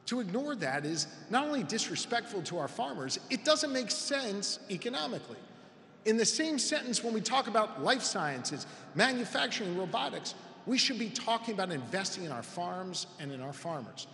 To ignore that is not only disrespectful to our farmers, it doesn't make sense economically. In the same sentence, when we talk about life sciences, manufacturing, robotics, we should be talking about investing in our farms and in our farmers.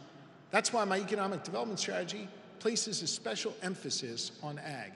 That's why my economic development strategy places a special emphasis on ag.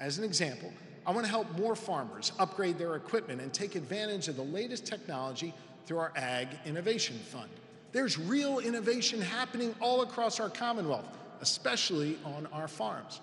As an example, I want to help more farmers upgrade their equipment and take advantage of the latest technology through our Ag Innovation Fund. There's real innovation happening all across our Commonwealth, especially on our farms.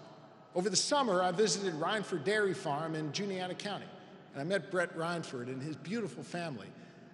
Over the summer, I visited Reinford Dairy Farm in Juniata County, and I met Brett Reinford and his beautiful family,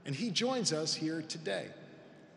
and he joins us here today.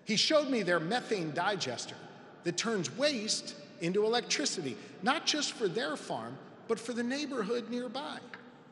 He showed me their methane digester that turns waste into electricity, not just for their farm, but for the neighborhood nearby.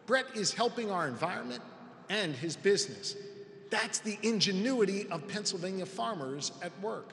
Brett is helping our environment and his business. That's the ingenuity of Pennsylvania farmers at work.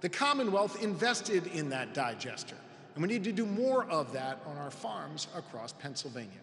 The Commonwealth invested in that digester, and we need to do more of that on our farms across Pennsylvania.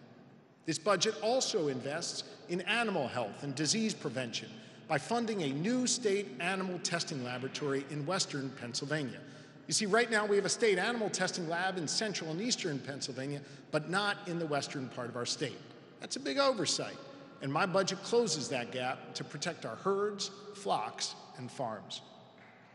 This budget also invests in animal health and disease prevention by funding a new state animal testing laboratory in western Pennsylvania. You see, right now we have a state animal testing lab in central and eastern Pennsylvania, but not in the western part of our state. That's a big oversight, and my budget closes that gap to protect our herds, flocks, and farms.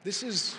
This is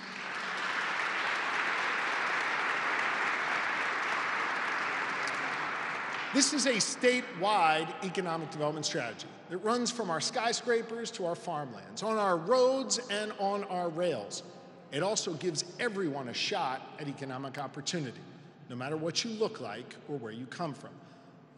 This is a statewide economic development strategy that runs from our skyscrapers to our farmlands, on our roads and on our rails. It also gives everyone a shot at economic opportunity, no matter what you look like or where you come from.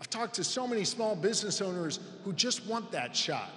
I've talked to so many small business owners who just want that shot,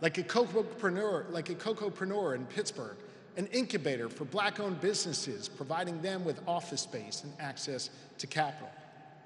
like a Cocopreneur, like a Cocopreneur in Pittsburgh, an incubator for black-owned businesses, providing them with office space and access to capital.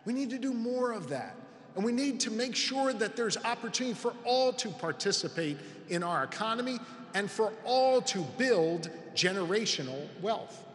We need to do more of that. And we need to make sure that there's opportunity for all to participate in our economy and for all to build generational wealth.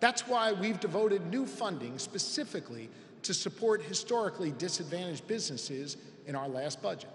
That's why we've devoted new funding specifically to support historically disadvantaged businesses in our last budget.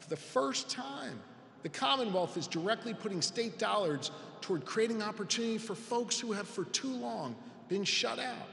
For the first time, the Commonwealth is directly putting state dollars toward creating opportunity for folks who have for too long been shut out.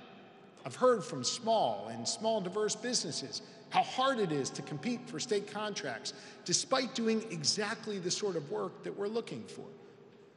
I've heard from small and small diverse businesses how hard it is to compete for state contracts despite doing exactly the sort of work that we're looking for.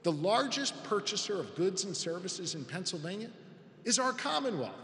The largest purchaser of goods and services in Pennsylvania is our Commonwealth.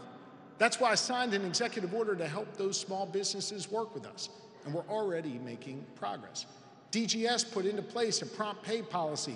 That's why I signed an executive order to help those small businesses work with us, and we're already making progress. DGS put into place a prompt pay policy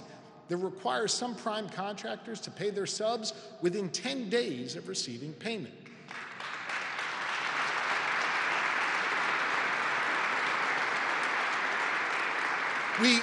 that requires some prime contractors to pay their subs within 10 days of receiving payment. We,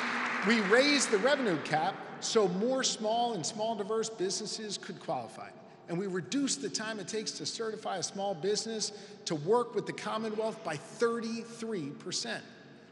we raised the revenue cap so more small and small diverse businesses could qualify. And we reduced the time it takes to certify a small business to work with the Commonwealth by 33%.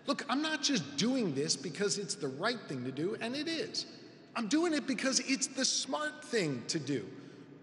Look, I'm not just doing this because it's the right thing to do, and it is. I'm doing it because it's the smart thing to do.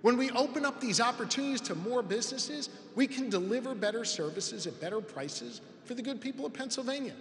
When we open up these opportunities to more businesses, we can deliver better services at better prices for the good people of Pennsylvania.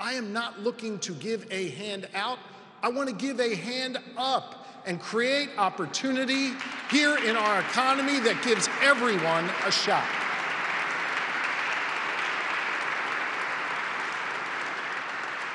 I am not looking to give a hand out. I want to give a hand up and create opportunity here in our economy that gives everyone a shot.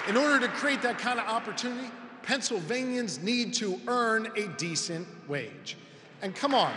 In order to create that kind of opportunity, Pennsylvanians need to earn a decent wage. And come on.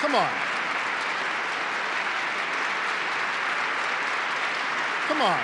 Come on. Come on.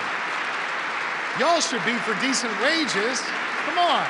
Y'all should be for decent wages. Come on.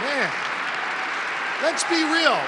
Man, let's be real.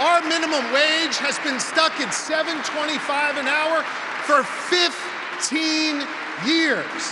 Our minimum wage has been stuck at 7.25 an hour for 15 years.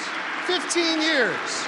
15 years.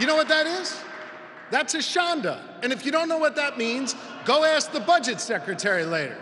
You know what that is? That's a shanda. And if you don't know what that means, Go ask the budget secretary later.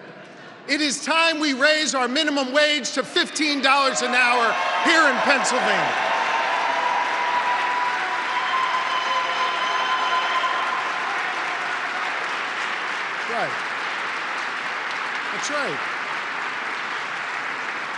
It is time we raise our minimum wage to $15 an hour here in Pennsylvania. Right. That's right.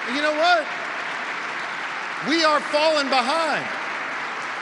And you know what? We are falling behind.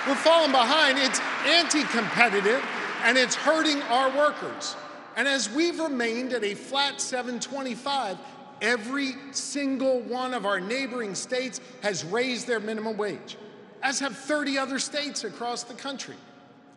We're falling behind. It's anti competitive and it's hurting our workers. And as we've remained at a flat 725, every single one of our neighboring states has raised their minimum wage, as have 30 other states across the country.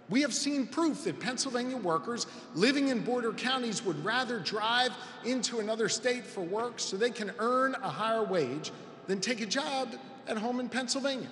We have seen proof that Pennsylvania workers living in border counties would rather drive into another state for work so they can earn a higher wage than take a job at home in Pennsylvania.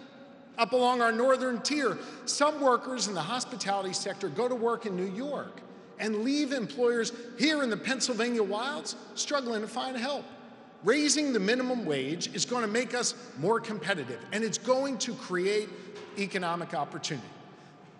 Up along our northern tier, some workers in the hospitality sector go to work in New York and leave employers here in the Pennsylvania wilds struggling to find help. Raising the minimum wage is going to make us more competitive and it's going to create economic opportunity.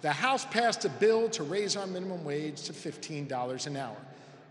The House passed a bill to raise our minimum wage to $15 an hour.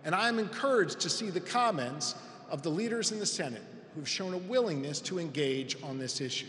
And I'm encouraged to see the comments of the leaders in the Senate who've shown a willingness to engage on this issue.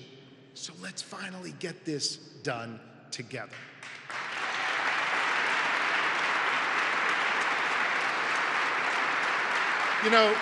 So let's finally get this done together. You know,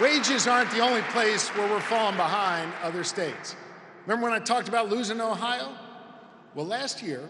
wages aren't the only place where we're falling behind other states. Remember when I talked about losing Ohio? Well, last year,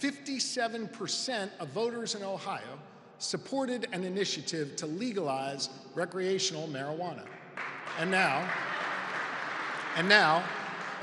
57% of voters in Ohio supported an initiative to legalize recreational marijuana. And now, and now,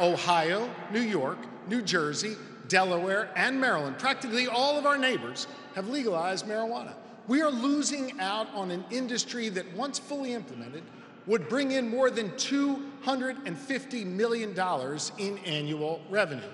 Ohio, New York, New Jersey, Delaware, and Maryland, practically all of our neighbors, have legalized marijuana. We are losing out on an industry that, once fully implemented, would bring in more than $250 million in annual revenue.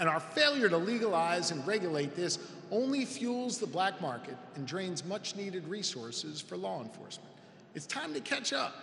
And our failure to legalize and regulate this only fuels the black market and drains much needed resources for law enforcement. It's time to catch up.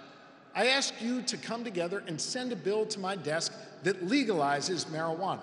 I ask you to come together and send a bill to my desk that legalizes marijuana.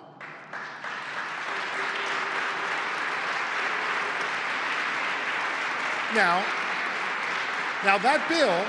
Now, now that bill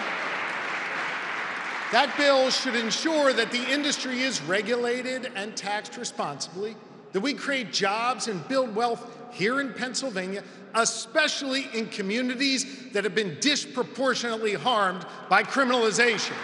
that bill should ensure that the industry is regulated and taxed responsibly, that we create jobs and build wealth here in Pennsylvania, especially in communities that have been disproportionately harmed by criminalization.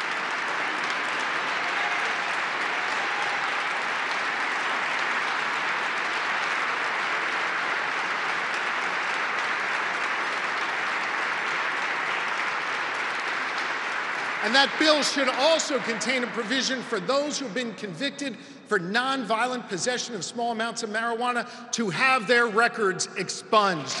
And that bill should also contain a provision for those who have been convicted for nonviolent possession of small amounts of marijuana to have their records expunged.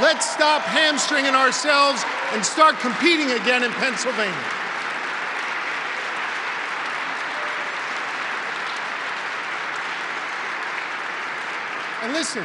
Let's stop hamstringing ourselves and start competing again in Pennsylvania. And listen,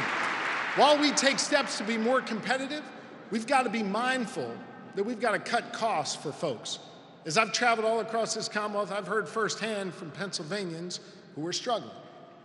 while we take steps to be more competitive, we've got to be mindful that we've got to cut costs for folks. As I've traveled all across this Commonwealth, I've heard firsthand from Pennsylvanians who are struggling.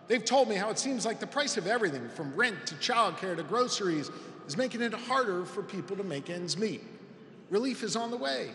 They've told me how it seems like the price of everything, from rent to childcare to groceries, is making it harder for people to make ends meet. Relief is on the way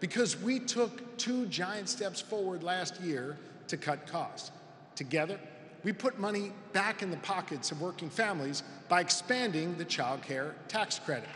because we took two giant steps forward last year to cut costs. Together, we put money back in the pockets of working families by expanding the child care tax credit.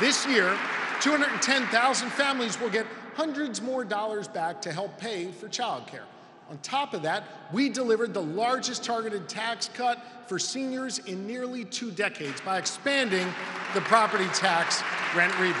This year, 210,000 families will get hundreds more dollars back to help pay for childcare. On top of that, we delivered the largest targeted tax cut for seniors in nearly two decades by expanding the property tax rent rebate.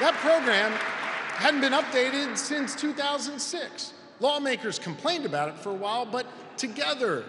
That program hadn't been updated since 2006. Lawmakers complained about it for a while, but together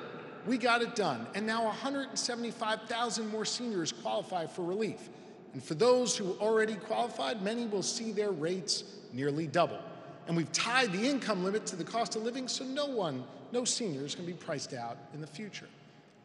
we got it done. And now 175,000 more seniors qualify for relief. And for those who already qualified, many will see their rates nearly double. And we've tied the income limit to the cost of living so no one, no seniors can be priced out in the future.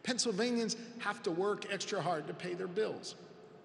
Pennsylvanians have to work extra hard to pay their bills.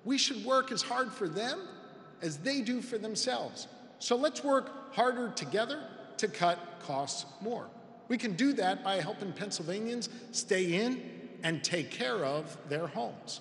We should work as hard for them as they do for themselves. So let's work harder together to cut costs more. We can do that by helping Pennsylvanians stay in and take care of their homes.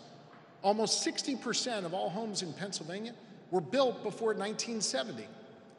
Almost 60% of all homes in Pennsylvania were built before 1970,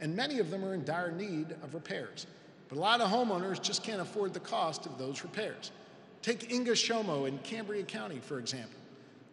and many of them are in dire need of repairs. But a lot of homeowners just can't afford the cost of those repairs. Take Inga Shomo in Cambria County, for example.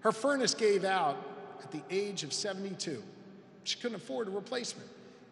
Her furnace gave out at the age of 72. She couldn't afford a replacement.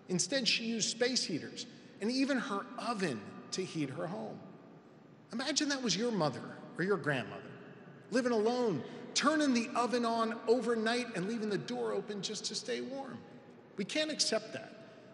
Instead, she used space heaters and even her oven to heat her home. Imagine that was your mother or your grandmother, living alone, turning the oven on overnight and leaving the door open just to stay warm. We can't accept that.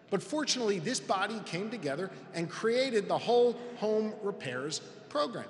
But fortunately, this body came together and created the Whole Home Repairs program.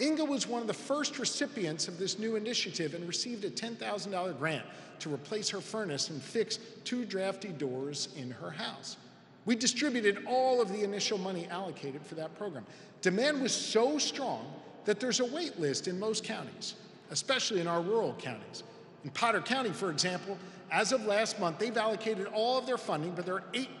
Inga was one of the first recipients of this new initiative and received a $10,000 grant to replace her furnace and fix two drafty doors in her house. We distributed all of the initial money allocated for that program. Demand was so strong that there's a wait list in most counties, especially in our rural counties. In Potter County, for example, as of last month, they've allocated all of their funding, but there are eight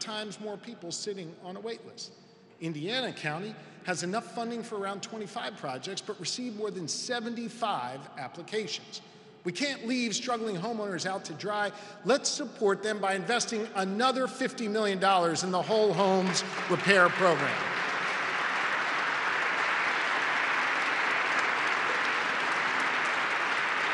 times more people sitting on a wait list. Indiana County has enough funding for around 25 projects, but received more than 75 applications. We can't leave struggling homeowners out to dry. Let's support them by investing another $50 million in the Whole Homes Repair Program.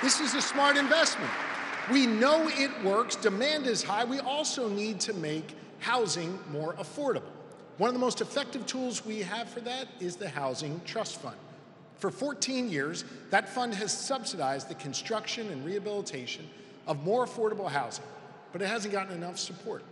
This is a smart investment. We know it works, demand is high. We also need to make housing more affordable. One of the most effective tools we have for that is the Housing Trust Fund. For 14 years, that fund has subsidized the construction and rehabilitation of more affordable housing, but it hasn't gotten enough support.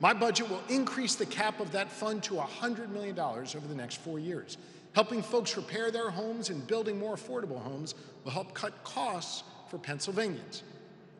My budget will increase the cap of that fund to $100 million over the next four years. Helping folks repair their homes and building more affordable homes will help cut costs for Pennsylvanians.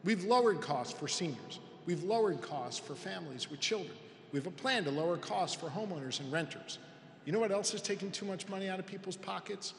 We've lowered costs for seniors. We've lowered costs for families with children. We have a plan to lower costs for homeowners and renters. You know what else is taking too much money out of people's pockets?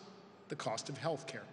The cost of health care.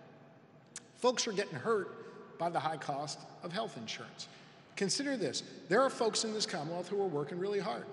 Folks are getting hurt by the high cost of health insurance. Consider this there are folks in this Commonwealth who are working really hard.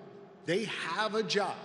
They have a job,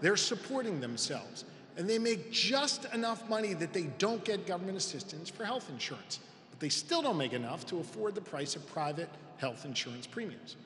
they're supporting themselves, and they make just enough money that they don't get government assistance for health insurance. But they still don't make enough to afford the price of private health insurance premiums.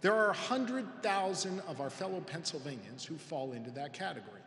There are 100,000 of our fellow Pennsylvanians who fall into that category.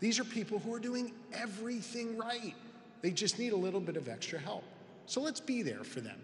These are people who are doing everything right. They just need a little bit of extra help. So let's be there for them.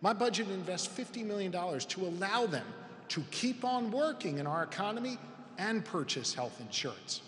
My budget invests $50 million to allow them to keep on working in our economy and purchase health insurance.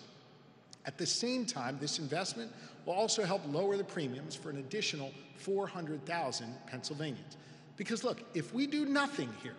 At the same time, this investment will also help lower the premiums for an additional 400,000 Pennsylvanians. Because look, if we do nothing here,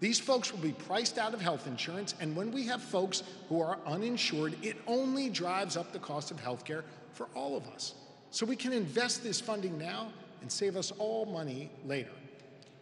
these folks will be priced out of health insurance, and when we have folks who are uninsured, it only drives up the cost of health care for all of us. So we can invest this funding now and save us all money later.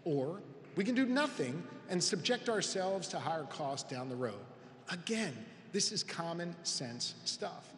Or we can do nothing and subject ourselves to higher costs down the road. Again, this is common sense stuff.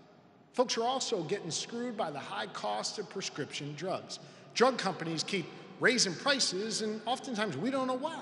Folks are also getting screwed by the high cost of prescription drugs. Drug companies keep raising prices, and oftentimes we don't know why.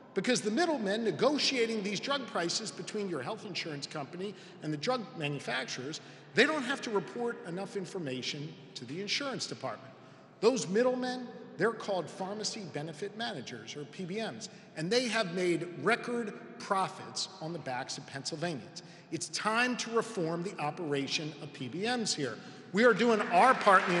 Because the middlemen negotiating these drug prices between your health insurance company and the drug manufacturers they don't have to report enough information to the insurance department. Those middlemen, they're called pharmacy benefit managers, or PBMs, and they have made record profits on the backs of Pennsylvanians. It's time to reform the operation of PBMs here. We are doing our part in the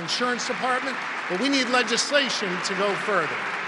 insurance department, but we need legislation to go further.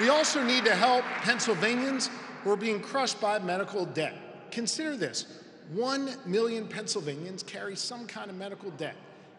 We also need to help Pennsylvanians who are being crushed by medical debt. Consider this 1 million Pennsylvanians carry some kind of medical debt,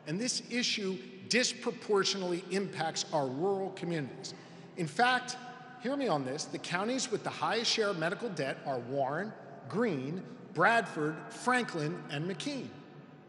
and this issue disproportionately impacts our rural communities. In fact, hear me on this the counties with the highest share of medical debt are Warren, Greene, Bradford, Franklin, and McKean.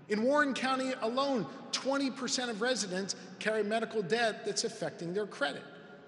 In Warren County alone, 20% of residents carry medical debt that's affecting their credit.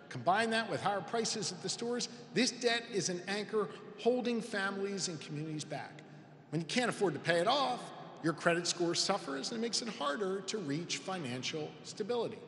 Combine that with higher prices at the stores, this debt is an anchor holding families and communities back. When you can't afford to pay it off, your credit score suffers and it makes it harder to reach financial stability.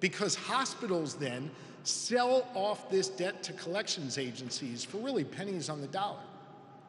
Because hospitals then sell off this debt to collections agencies for really pennies on the dollar.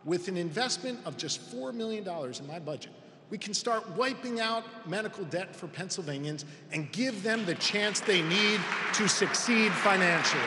With an investment of just $4 million in my budget, we can start wiping out medical debt for Pennsylvanians and give them the chance they need to succeed financially.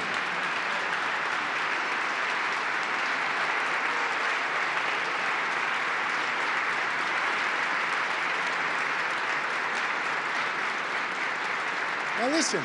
Now, listen,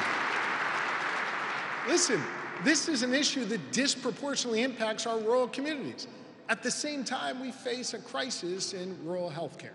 listen, this is an issue that disproportionately impacts our rural communities. At the same time, we face a crisis in rural health care.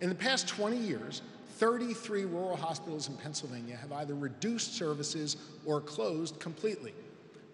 In the past 20 years, 33 rural hospitals in Pennsylvania have either reduced services or closed completely.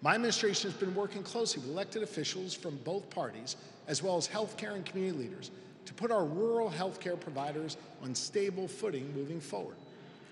My administration has been working closely with elected officials from both parties, as well as healthcare and community leaders, to put our rural healthcare providers on stable footing moving forward.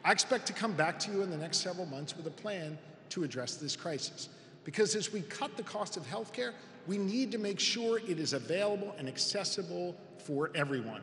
I expect to come back to you in the next several months with a plan to address this crisis. Because as we cut the cost of healthcare, we need to make sure it is available and accessible for everyone.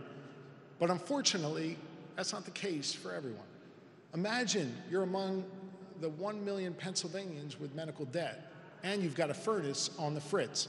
But unfortunately, that's not the case for everyone. Imagine you're among the 1 million Pennsylvanians with medical debt and you've got a furnace on the fritz.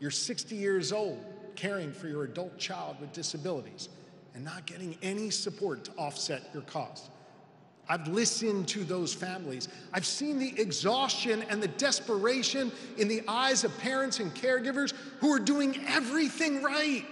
You're 60 years old, caring for your adult child with disabilities, and not getting any support to offset your costs. I've listened to those families. I've seen the exhaustion and the desperation in the eyes of parents and caregivers who are doing everything right,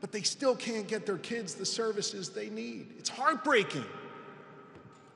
but they still can't get their kids the services they need. It's heartbreaking.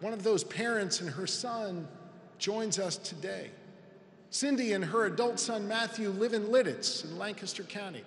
One of those parents and her son joins us today. Cindy and her adult son Matthew live in Lititz in Lancaster County.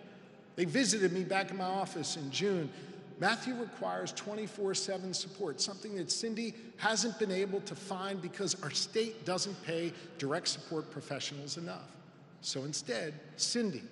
They visited me back in my office in June. Matthew requires 24 7 support, something that Cindy hasn't been able to find because our state doesn't pay direct support professionals enough. So instead, Cindy,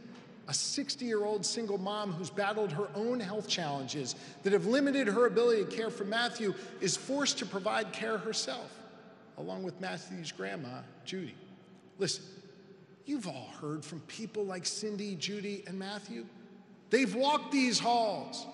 a 60 year old single mom who's battled her own health challenges that have limited her ability to care for Matthew, is forced to provide care herself, along with Matthew's grandma, Judy. Listen, you've all heard from people like Cindy, Judy, and Matthew. They've walked these halls.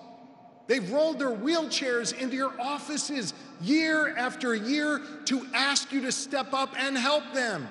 They've rolled their wheelchairs into your offices year after year to ask you to step up and help them.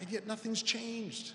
And yet nothing's changed.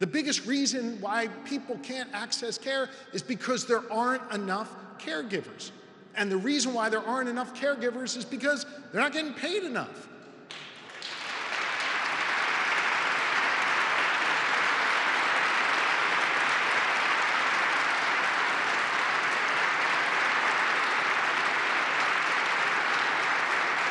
The biggest reason why people can't access care is because there aren't enough caregivers. And the reason why there aren't enough caregivers is because they're not getting paid enough.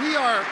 We are,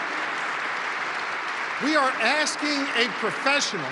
we are asking a professional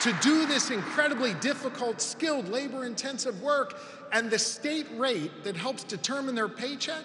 to do this incredibly difficult, skilled, labor intensive work, and the state rate that helps determine their paycheck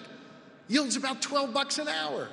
yields about 12 bucks an hour.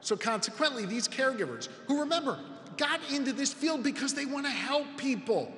So, consequently, these caregivers, who remember, got into this field because they want to help people,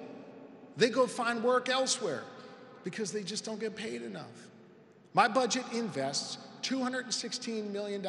they go find work elsewhere because they just don't get paid enough. My budget invests $216 million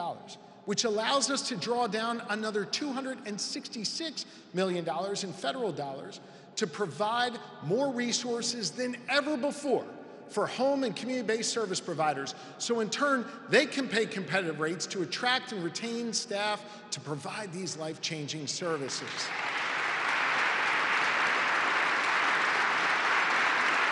which allows us to draw down another $266 million in federal dollars to provide more resources than ever before for home and community based service providers. So, in turn, they can pay competitive rates to attract and retain staff to provide these life changing services.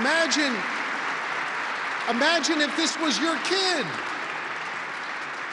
Imagine, imagine if this was your kid.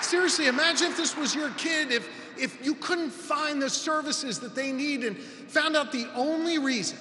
Seriously, imagine if this was your kid, if, if you couldn't find the services that they need and found out the only reason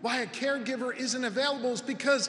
why a caregiver isn't available is because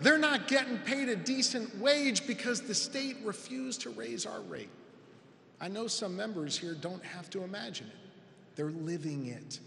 they're not getting paid a decent wage because the state refused to raise our rate. I know some members here don't have to imagine it, they're living it.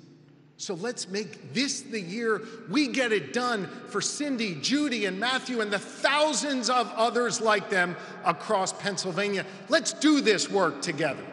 So let's make this the year we get it done for Cindy, Judy, and Matthew, and the thousands of others like them across Pennsylvania. Let's do this work together.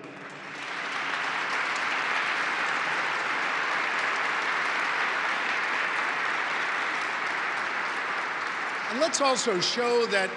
And let's also show that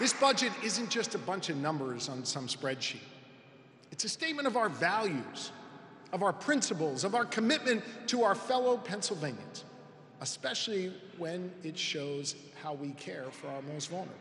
this budget isn't just a bunch of numbers on some spreadsheet. It's a statement of our values of our principles, of our commitment to our fellow Pennsylvanians, especially when it shows how we care for our most vulnerable.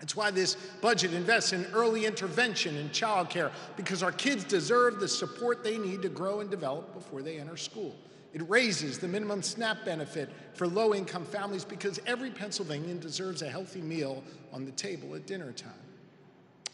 It's why this budget invests in early intervention and child care, because our kids deserve the support they need to grow and develop before they enter school. It raises the minimum SNAP benefit for low income families because every Pennsylvanian deserves a healthy meal on the table at dinner time.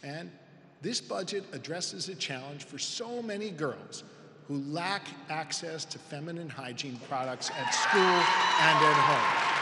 And this budget addresses a challenge for so many girls who lack access to feminine hygiene products at school and at home.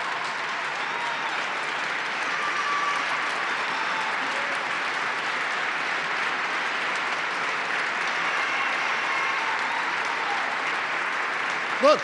Look,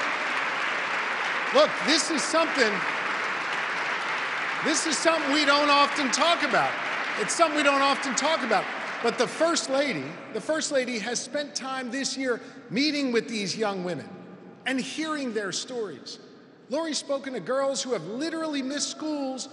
look, this is something, this is something we don't often talk about. It's something we don't often talk about. But the First Lady, the First Lady has spent time this year meeting with these young women and hearing their stories. Lori's spoken to girls who have literally missed schools,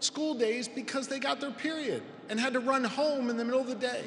school days because they got their period and had to run home in the middle of the day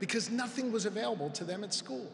because nothing was available to them at school.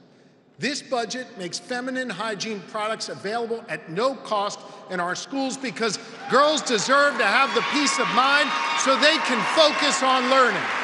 This budget makes feminine hygiene products available at no cost in our schools because girls deserve to have the peace of mind so they can focus on learning.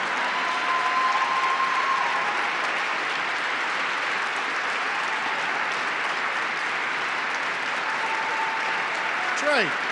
Right.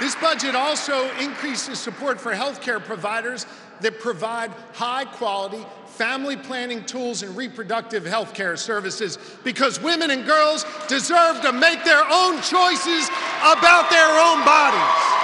This budget also increases support for healthcare providers that provide high quality family planning tools and reproductive health care services because women and girls deserve to make their own choices about their own bodies.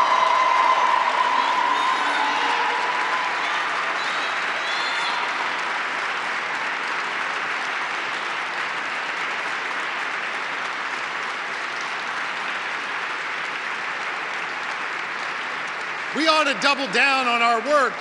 Ought to double down on our work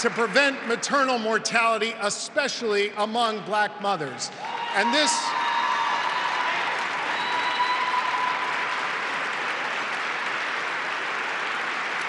to prevent maternal mortality, especially among black mothers. And this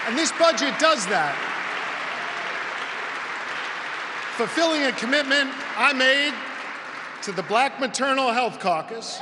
And this budget does that. Fulfilling a commitment I made to the Black Maternal Health Caucus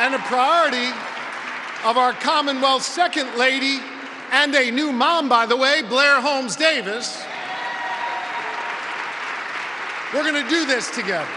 and a priority of our Commonwealth Second Lady and a new mom, by the way, Blair Holmes Davis. We're going to do this together.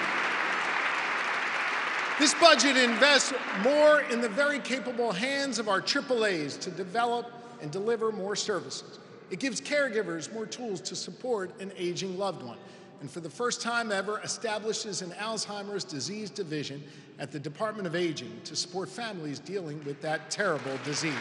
This budget invests more in the very capable hands of our AAAs to develop and deliver more services. It gives caregivers more tools to support an aging loved one. And for the first time ever, establishes an Alzheimer's disease division at the Department of Aging to support families dealing with that terrible disease.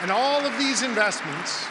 And all of these investments,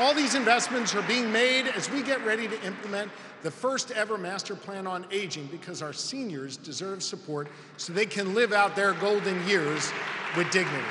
all these investments are being made as we get ready to implement the first ever master plan on aging because our seniors deserve support so they can live out their golden years with dignity.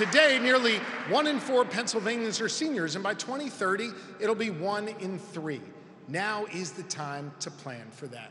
Today, nearly one in four Pennsylvanians are seniors, and by 2030, it'll be one in three. Now is the time to plan for that.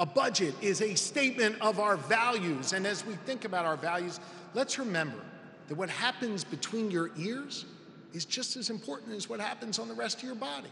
A budget is a statement of our values, and as we think about our values, let's remember that what happens between your ears is just as important as what happens on the rest of your body.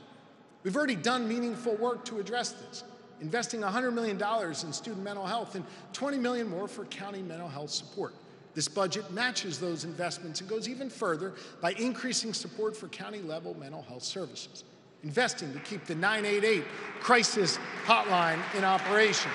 We've already done meaningful work to address this, investing $100 million in student mental health and 20 million more for county mental health support. This budget matches those investments and goes even further by increasing support for county level mental health services, investing to keep the 988 crisis hotline in operation,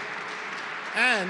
and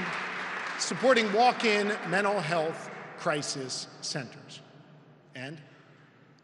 supporting walk in mental health crisis centers. And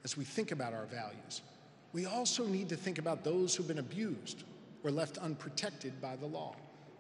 as we think about our values, we also need to think about those who've been abused or left unprotected by the law.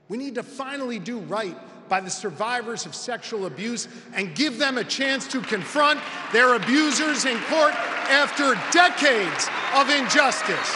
We need to finally do right by the survivors of sexual abuse and give them a chance to confront their abusers in court after decades of injustice.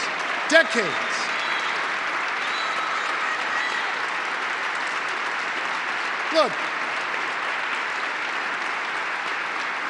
Decades. Look.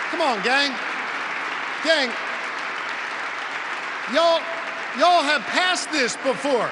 Come on, gang. Gang. Y'all, y'all have passed this before.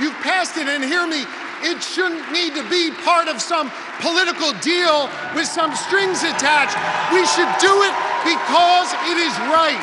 You've passed it, and hear me, it shouldn't need to be part of some political deal with some strings attached. We should do it because it is right.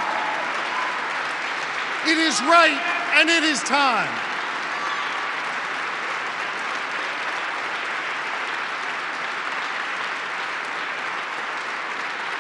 It is right, and it is time.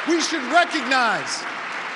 We should recognize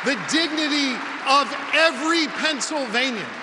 the dignity of every Pennsylvanian.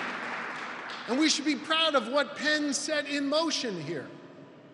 And we should be proud of what Penn set in motion here.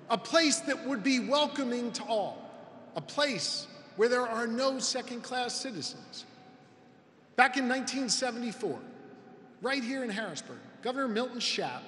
a place that would be welcoming to all, a place where there are no second class citizens. Back in 1974, right here in Harrisburg, Governor Milton Shapp,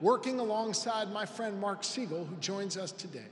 working alongside my friend Mark Segal, who joins us today,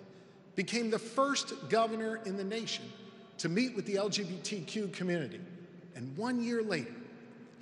became the first governor in the nation to meet with the LGBTQ community. And one year later,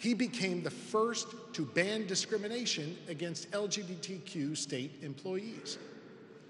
he became the first to ban discrimination against LGBTQ state employees.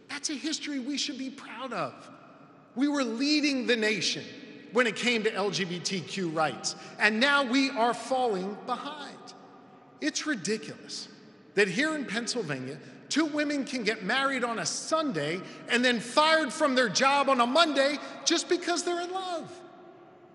That's a history we should be proud of. We were leading the nation when it came to LGBTQ rights, and now we are falling behind. It's ridiculous that here in Pennsylvania, two women can get married on a Sunday and then fired from their job on a Monday just because they're in love.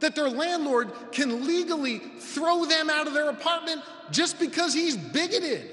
That their landlord can legally throw them out of their apartment just because he's bigoted.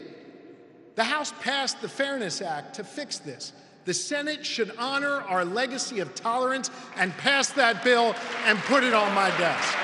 The House passed the Fairness Act to fix this. The Senate should honor our legacy of tolerance and pass that bill and put it on my desk.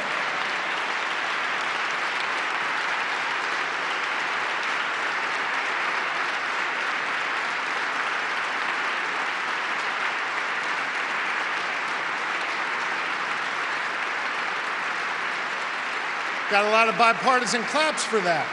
Got a lot of bipartisan claps for that.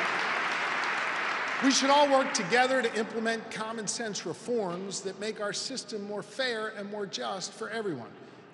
We should all work together to implement common sense reforms that make our system more fair and more just for everyone.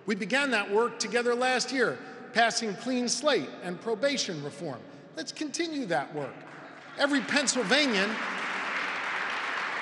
We began that work together last year, passing clean slate and probation reform. Let's continue that work. Every Pennsylvanian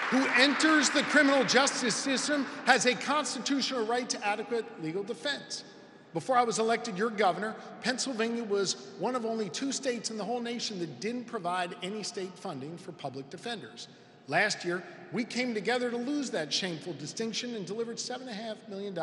who enters the criminal justice system has a constitutional right to adequate legal defense. Before I was elected your governor, Pennsylvania was one of only two states in the whole nation that didn't provide any state funding for public defenders. Last year, we came together to lose that shameful distinction and delivered $7.5 million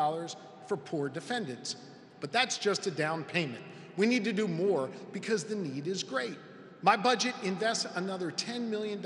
for poor defendants. But that's just a down payment. We need to do more because the need is great. My budget invests another $10 million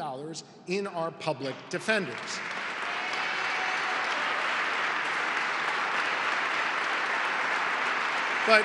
in our public defenders. But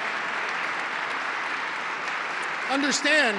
understand,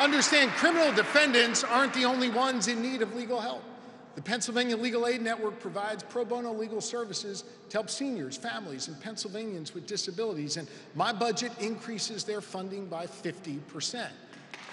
understand criminal defendants aren't the only ones in need of legal help. The Pennsylvania Legal Aid Network provides pro bono legal services to help seniors, families, and Pennsylvanians with disabilities, and my budget increases their funding by 50%.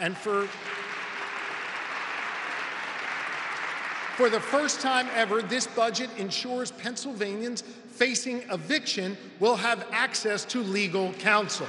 And for For the first time ever, this budget ensures Pennsylvanians facing eviction will have access to legal counsel.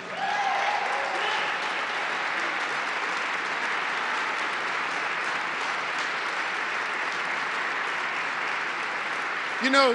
You know,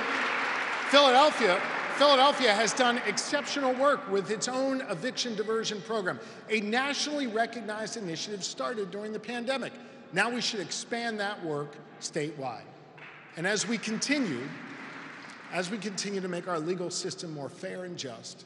Philadelphia, Philadelphia has done exceptional work with its own eviction diversion program, a nationally recognized initiative started during the pandemic. Now we should expand that work statewide. And as we continue, as we continue to make our legal system more fair and just,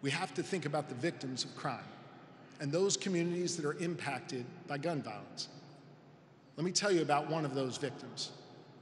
we have to think about the victims of crime and those communities that are impacted by gun violence. Let me tell you about one of those victims,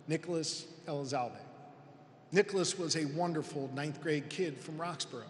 Nicholas Elizalde. Nicholas was a wonderful ninth grade kid from Roxborough.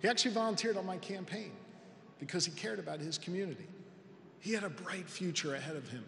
He actually volunteered on my campaign because he cared about his community. He had a bright future ahead of him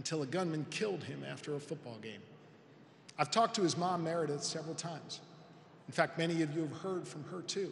until a gunman killed him after a football game. I've talked to his mom, Meredith, several times. In fact, many of you have heard from her too.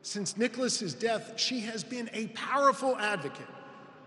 Since Nicholas's death, she has been a powerful advocate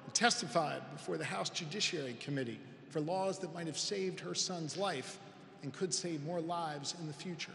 and testified before the House Judiciary Committee for laws that might have saved her son's life and could save more lives in the future.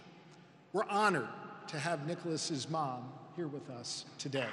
We're honored to have Nicholas's mom here with us today.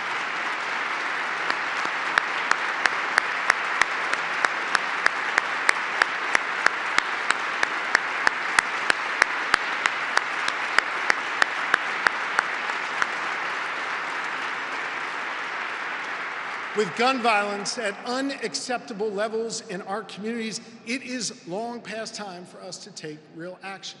With gun violence at unacceptable levels in our communities, it is long past time for us to take real action.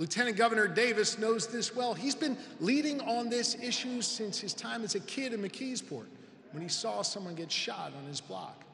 Lieutenant Governor Davis knows this well. He's been leading on this issue since his time as a kid in McKeesport when he saw someone get shot on his block.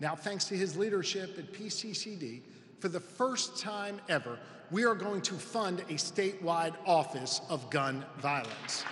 Now, thanks to his leadership at PCCD, for the first time ever, we are going to fund a statewide office of gun violence.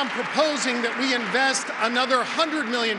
I'm proposing that we invest another $100 million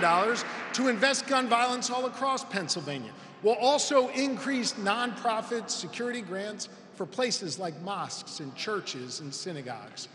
to invest gun violence all across Pennsylvania. We'll also increase nonprofit security grants for places like mosques and churches and synagogues.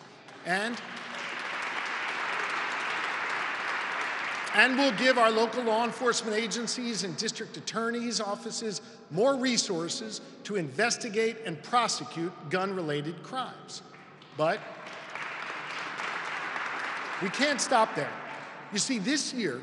And And we'll give our local law enforcement agencies and district attorneys' offices more resources to investigate and prosecute gun related crimes. But we can't stop there. You see, this year,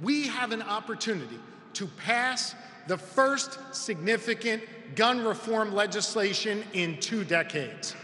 we have an opportunity to pass the first significant gun reform legislation in two decades.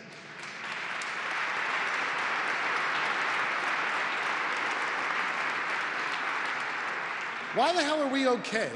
Why the hell are we okay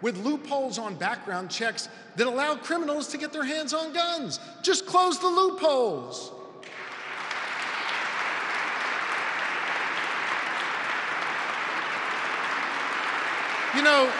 with loopholes on background checks that allow criminals to get their hands on guns? Just close the loopholes. You know,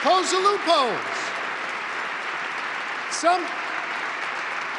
close the loopholes. Some,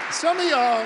some of y'all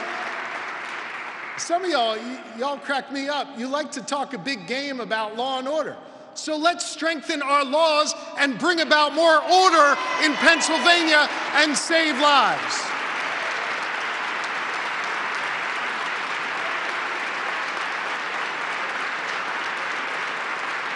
some of y'all, y'all crack me up. You like to talk a big game about law and order. So let's strengthen our laws and bring about more order in Pennsylvania and save lives.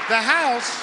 The House,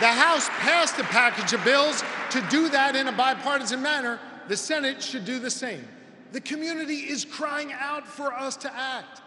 the House passed a package of bills to do that in a bipartisan manner. The Senate should do the same. The community is crying out for us to act.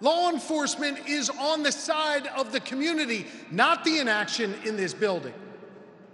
Law enforcement is on the side of the community, not the inaction in this building.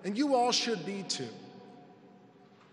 And you all should be too.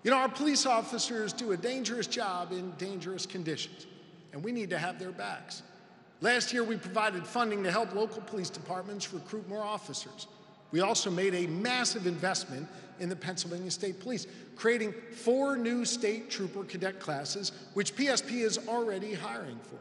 You know, our police officers do a dangerous job in dangerous conditions, and we need to have their backs. Last year, we provided funding to help local police departments recruit more officers. We also made a massive investment in the Pennsylvania State Police, creating four new state trooper cadet classes, which PSP is already hiring for.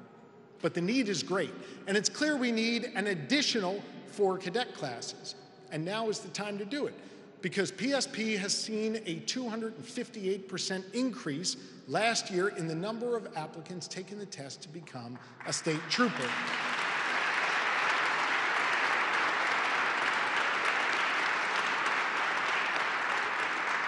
But the need is great, and it's clear we need an additional four cadet classes. And now is the time to do it, because PSP has seen a 258% increase last year in the number of applicants taking the test to become a state trooper.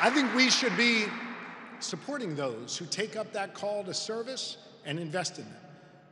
I think we should be supporting those who take up that call to service and invest in them.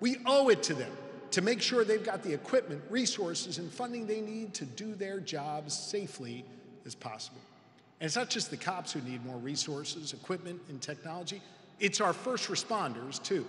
We owe it to them to make sure they've got the equipment, resources, and funding they need to do their jobs safely as possible. And it's not just the cops who need more resources, equipment, and technology, it's our first responders too.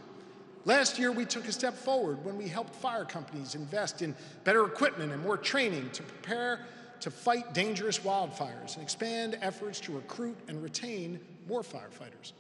Last year, we took a step forward when we helped fire companies invest in better equipment and more training to prepare to fight dangerous wildfires and expand efforts to recruit and retain more firefighters.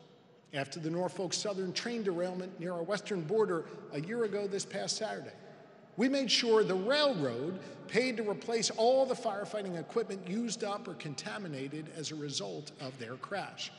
After the Norfolk Southern train derailment near our western border a year ago this past Saturday, we made sure the railroad paid to replace all the firefighting equipment used up or contaminated as a result of their crash.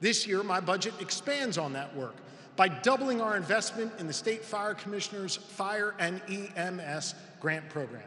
This year, my budget expands on that work by doubling our investment in the State Fire Commissioner's Fire and EMS grant program.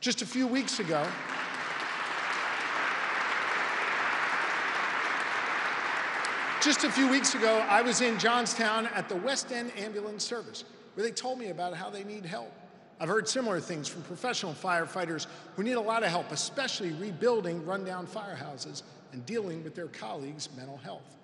Just a few weeks ago, Just a few weeks ago, I was in Johnstown at the West End Ambulance Service, where they told me about how they need help. I've heard similar things from professional firefighters who need a lot of help, especially rebuilding rundown firehouses and dealing with their colleagues' mental health.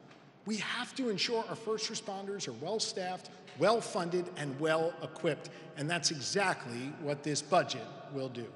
We have to ensure our first responders are well staffed, well funded, and well equipped, and that's exactly what this budget will do.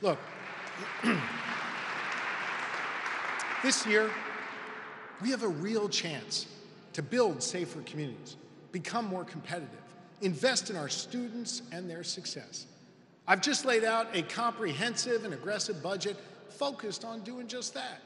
Look, this year, we have a real chance to build safer communities, become more competitive, invest in our students and their success. I've just laid out a comprehensive and aggressive budget focused on doing just that,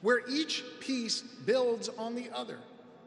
where each piece builds on the other,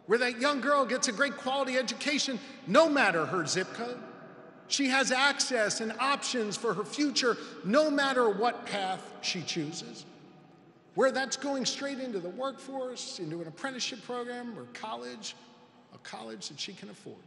where that young girl gets a great quality education no matter her zip code. She has access and options for her future no matter what path she chooses where that's going straight into the workforce, into an apprenticeship program or college, a college that she can afford.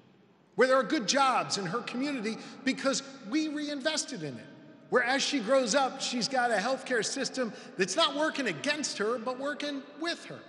Where there are good jobs in her community because we reinvested in it. Where as she grows up, she's got a healthcare system that's not working against her, but working with her.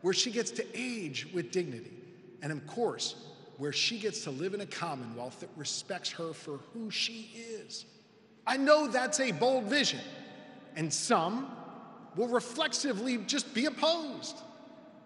Where she gets to age with dignity. And of course, where she gets to live in a commonwealth that respects her for who she is. I know that's a bold vision, and some will reflexively just be opposed,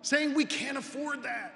saying we can't afford that.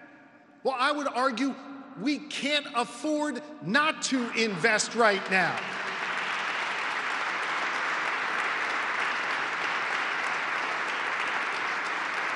Well, I would argue we can't afford not to invest right now.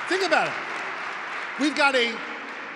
Think about it. We've got a,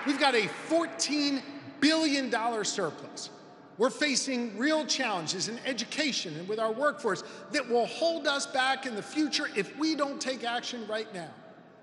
we've got a $14 billion surplus. We're facing real challenges in education and with our workforce that will hold us back in the future if we don't take action right now.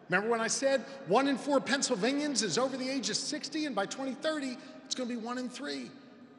Remember when I said one in four Pennsylvanians is over the age of 60, and by 2030, it's going to be one in three.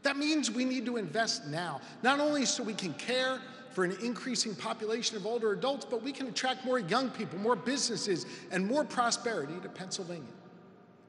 That means we need to invest now, not only so we can care for an increasing population of older adults, but we can attract more young people, more businesses, and more prosperity to Pennsylvania.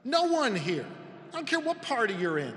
No one here, I don't care what party you're in,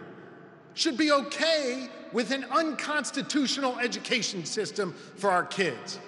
should be okay with an unconstitutional education system for our kids.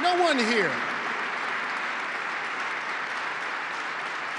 No one here.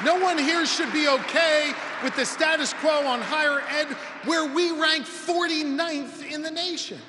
No one here should be okay with the status quo on higher ed where we rank 49th in the nation.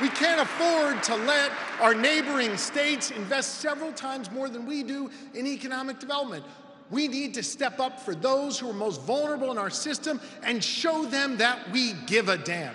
We can't afford to let our neighboring states invest several times more than we do in economic development. We need to step up for those who are most vulnerable in our system and show them that we give a damn.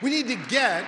We need to get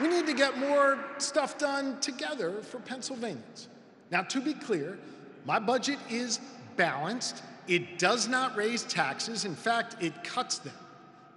We need to get more stuff done together for Pennsylvanians. Now, to be clear, my budget is balanced. It does not raise taxes. In fact, it cuts them.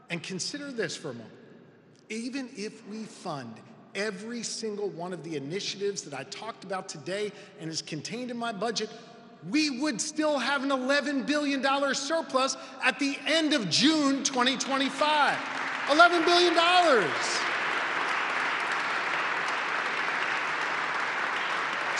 And consider this for a moment. Even if we fund every single one of the initiatives that I talked about today and is contained in my budget, we would still have an $11 billion surplus at the end of June 2025. $11 billion.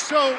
So,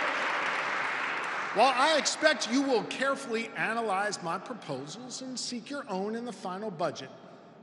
while I expect you will carefully analyze my proposals and seek your own in the final budget,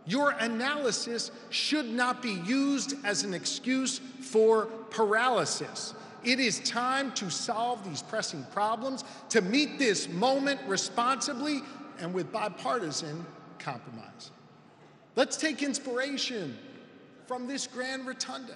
your analysis should not be used as an excuse for paralysis. It is time to solve these pressing problems, to meet this moment responsibly and with bipartisan compromise. Let's take inspiration from this grand rotunda.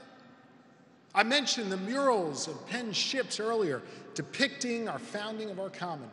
I mentioned the murals of Penn's ships earlier, depicting our founding of our Commonwealth.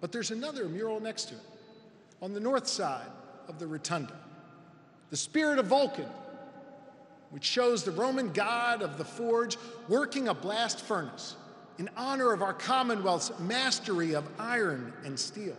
But there's another mural next to it, on the north side of the rotunda. The spirit of Vulcan, which shows the Roman god of the forge working a blast furnace in honor of our Commonwealth's mastery of iron and steel.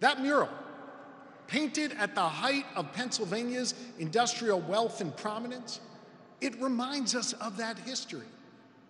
That mural, painted at the height of Pennsylvania's industrial wealth and prominence, it reminds us of that history.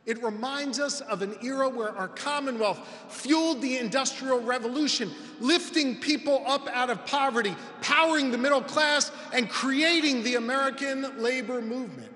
It reminds us of an era where our Commonwealth fueled the Industrial Revolution, lifting people up out of poverty, powering the middle class, and creating the American labor movement.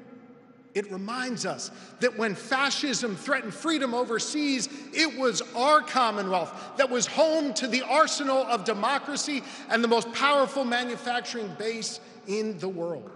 It reminds us that when fascism threatened freedom overseas, it was our Commonwealth that was home to the arsenal of democracy and the most powerful manufacturing base in the world.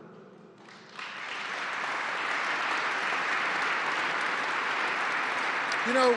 You know,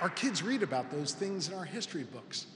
our kids read about those things in our history books,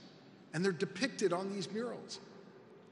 and they're depicted on these murals.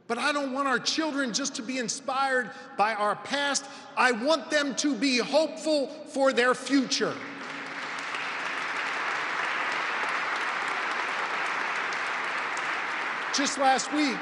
But I don't want our children just to be inspired by our past. I want them to be hopeful for their future. Just last week,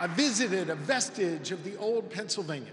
I visited a vestige of the old Pennsylvania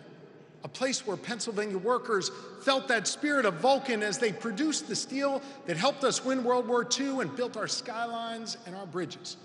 a place where Pennsylvania workers felt that spirit of Vulcan as they produced the steel that helped us win World War II and built our skylines and our bridges.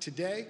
Today,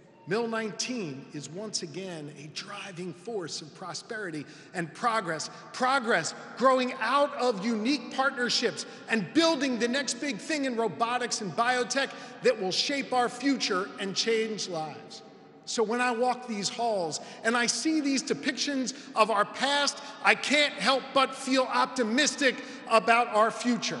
Mill 19 is once again a driving force of prosperity and progress. Progress growing out of unique partnerships and building the next big thing in robotics and biotech that will shape our future and change lives. So when I walk these halls and I see these depictions of our past, I can't help but feel optimistic about our future.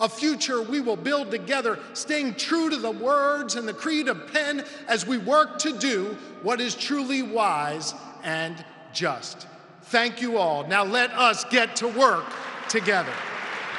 A future we will build together, staying true to the words and the creed of Penn as we work to do what is truly wise and just. Thank you all. Now let us get to work together.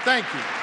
Thank you.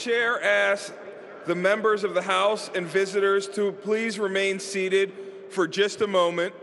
Chair asks the members of the House and visitors to please remain seated for just a moment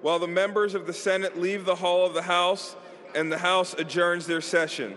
while the members of the Senate leave the hall of the House and the House adjourns their session.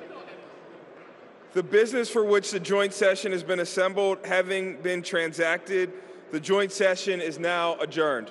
The business for which the joint session has been assembled having been transacted, the joint session is now adjourned.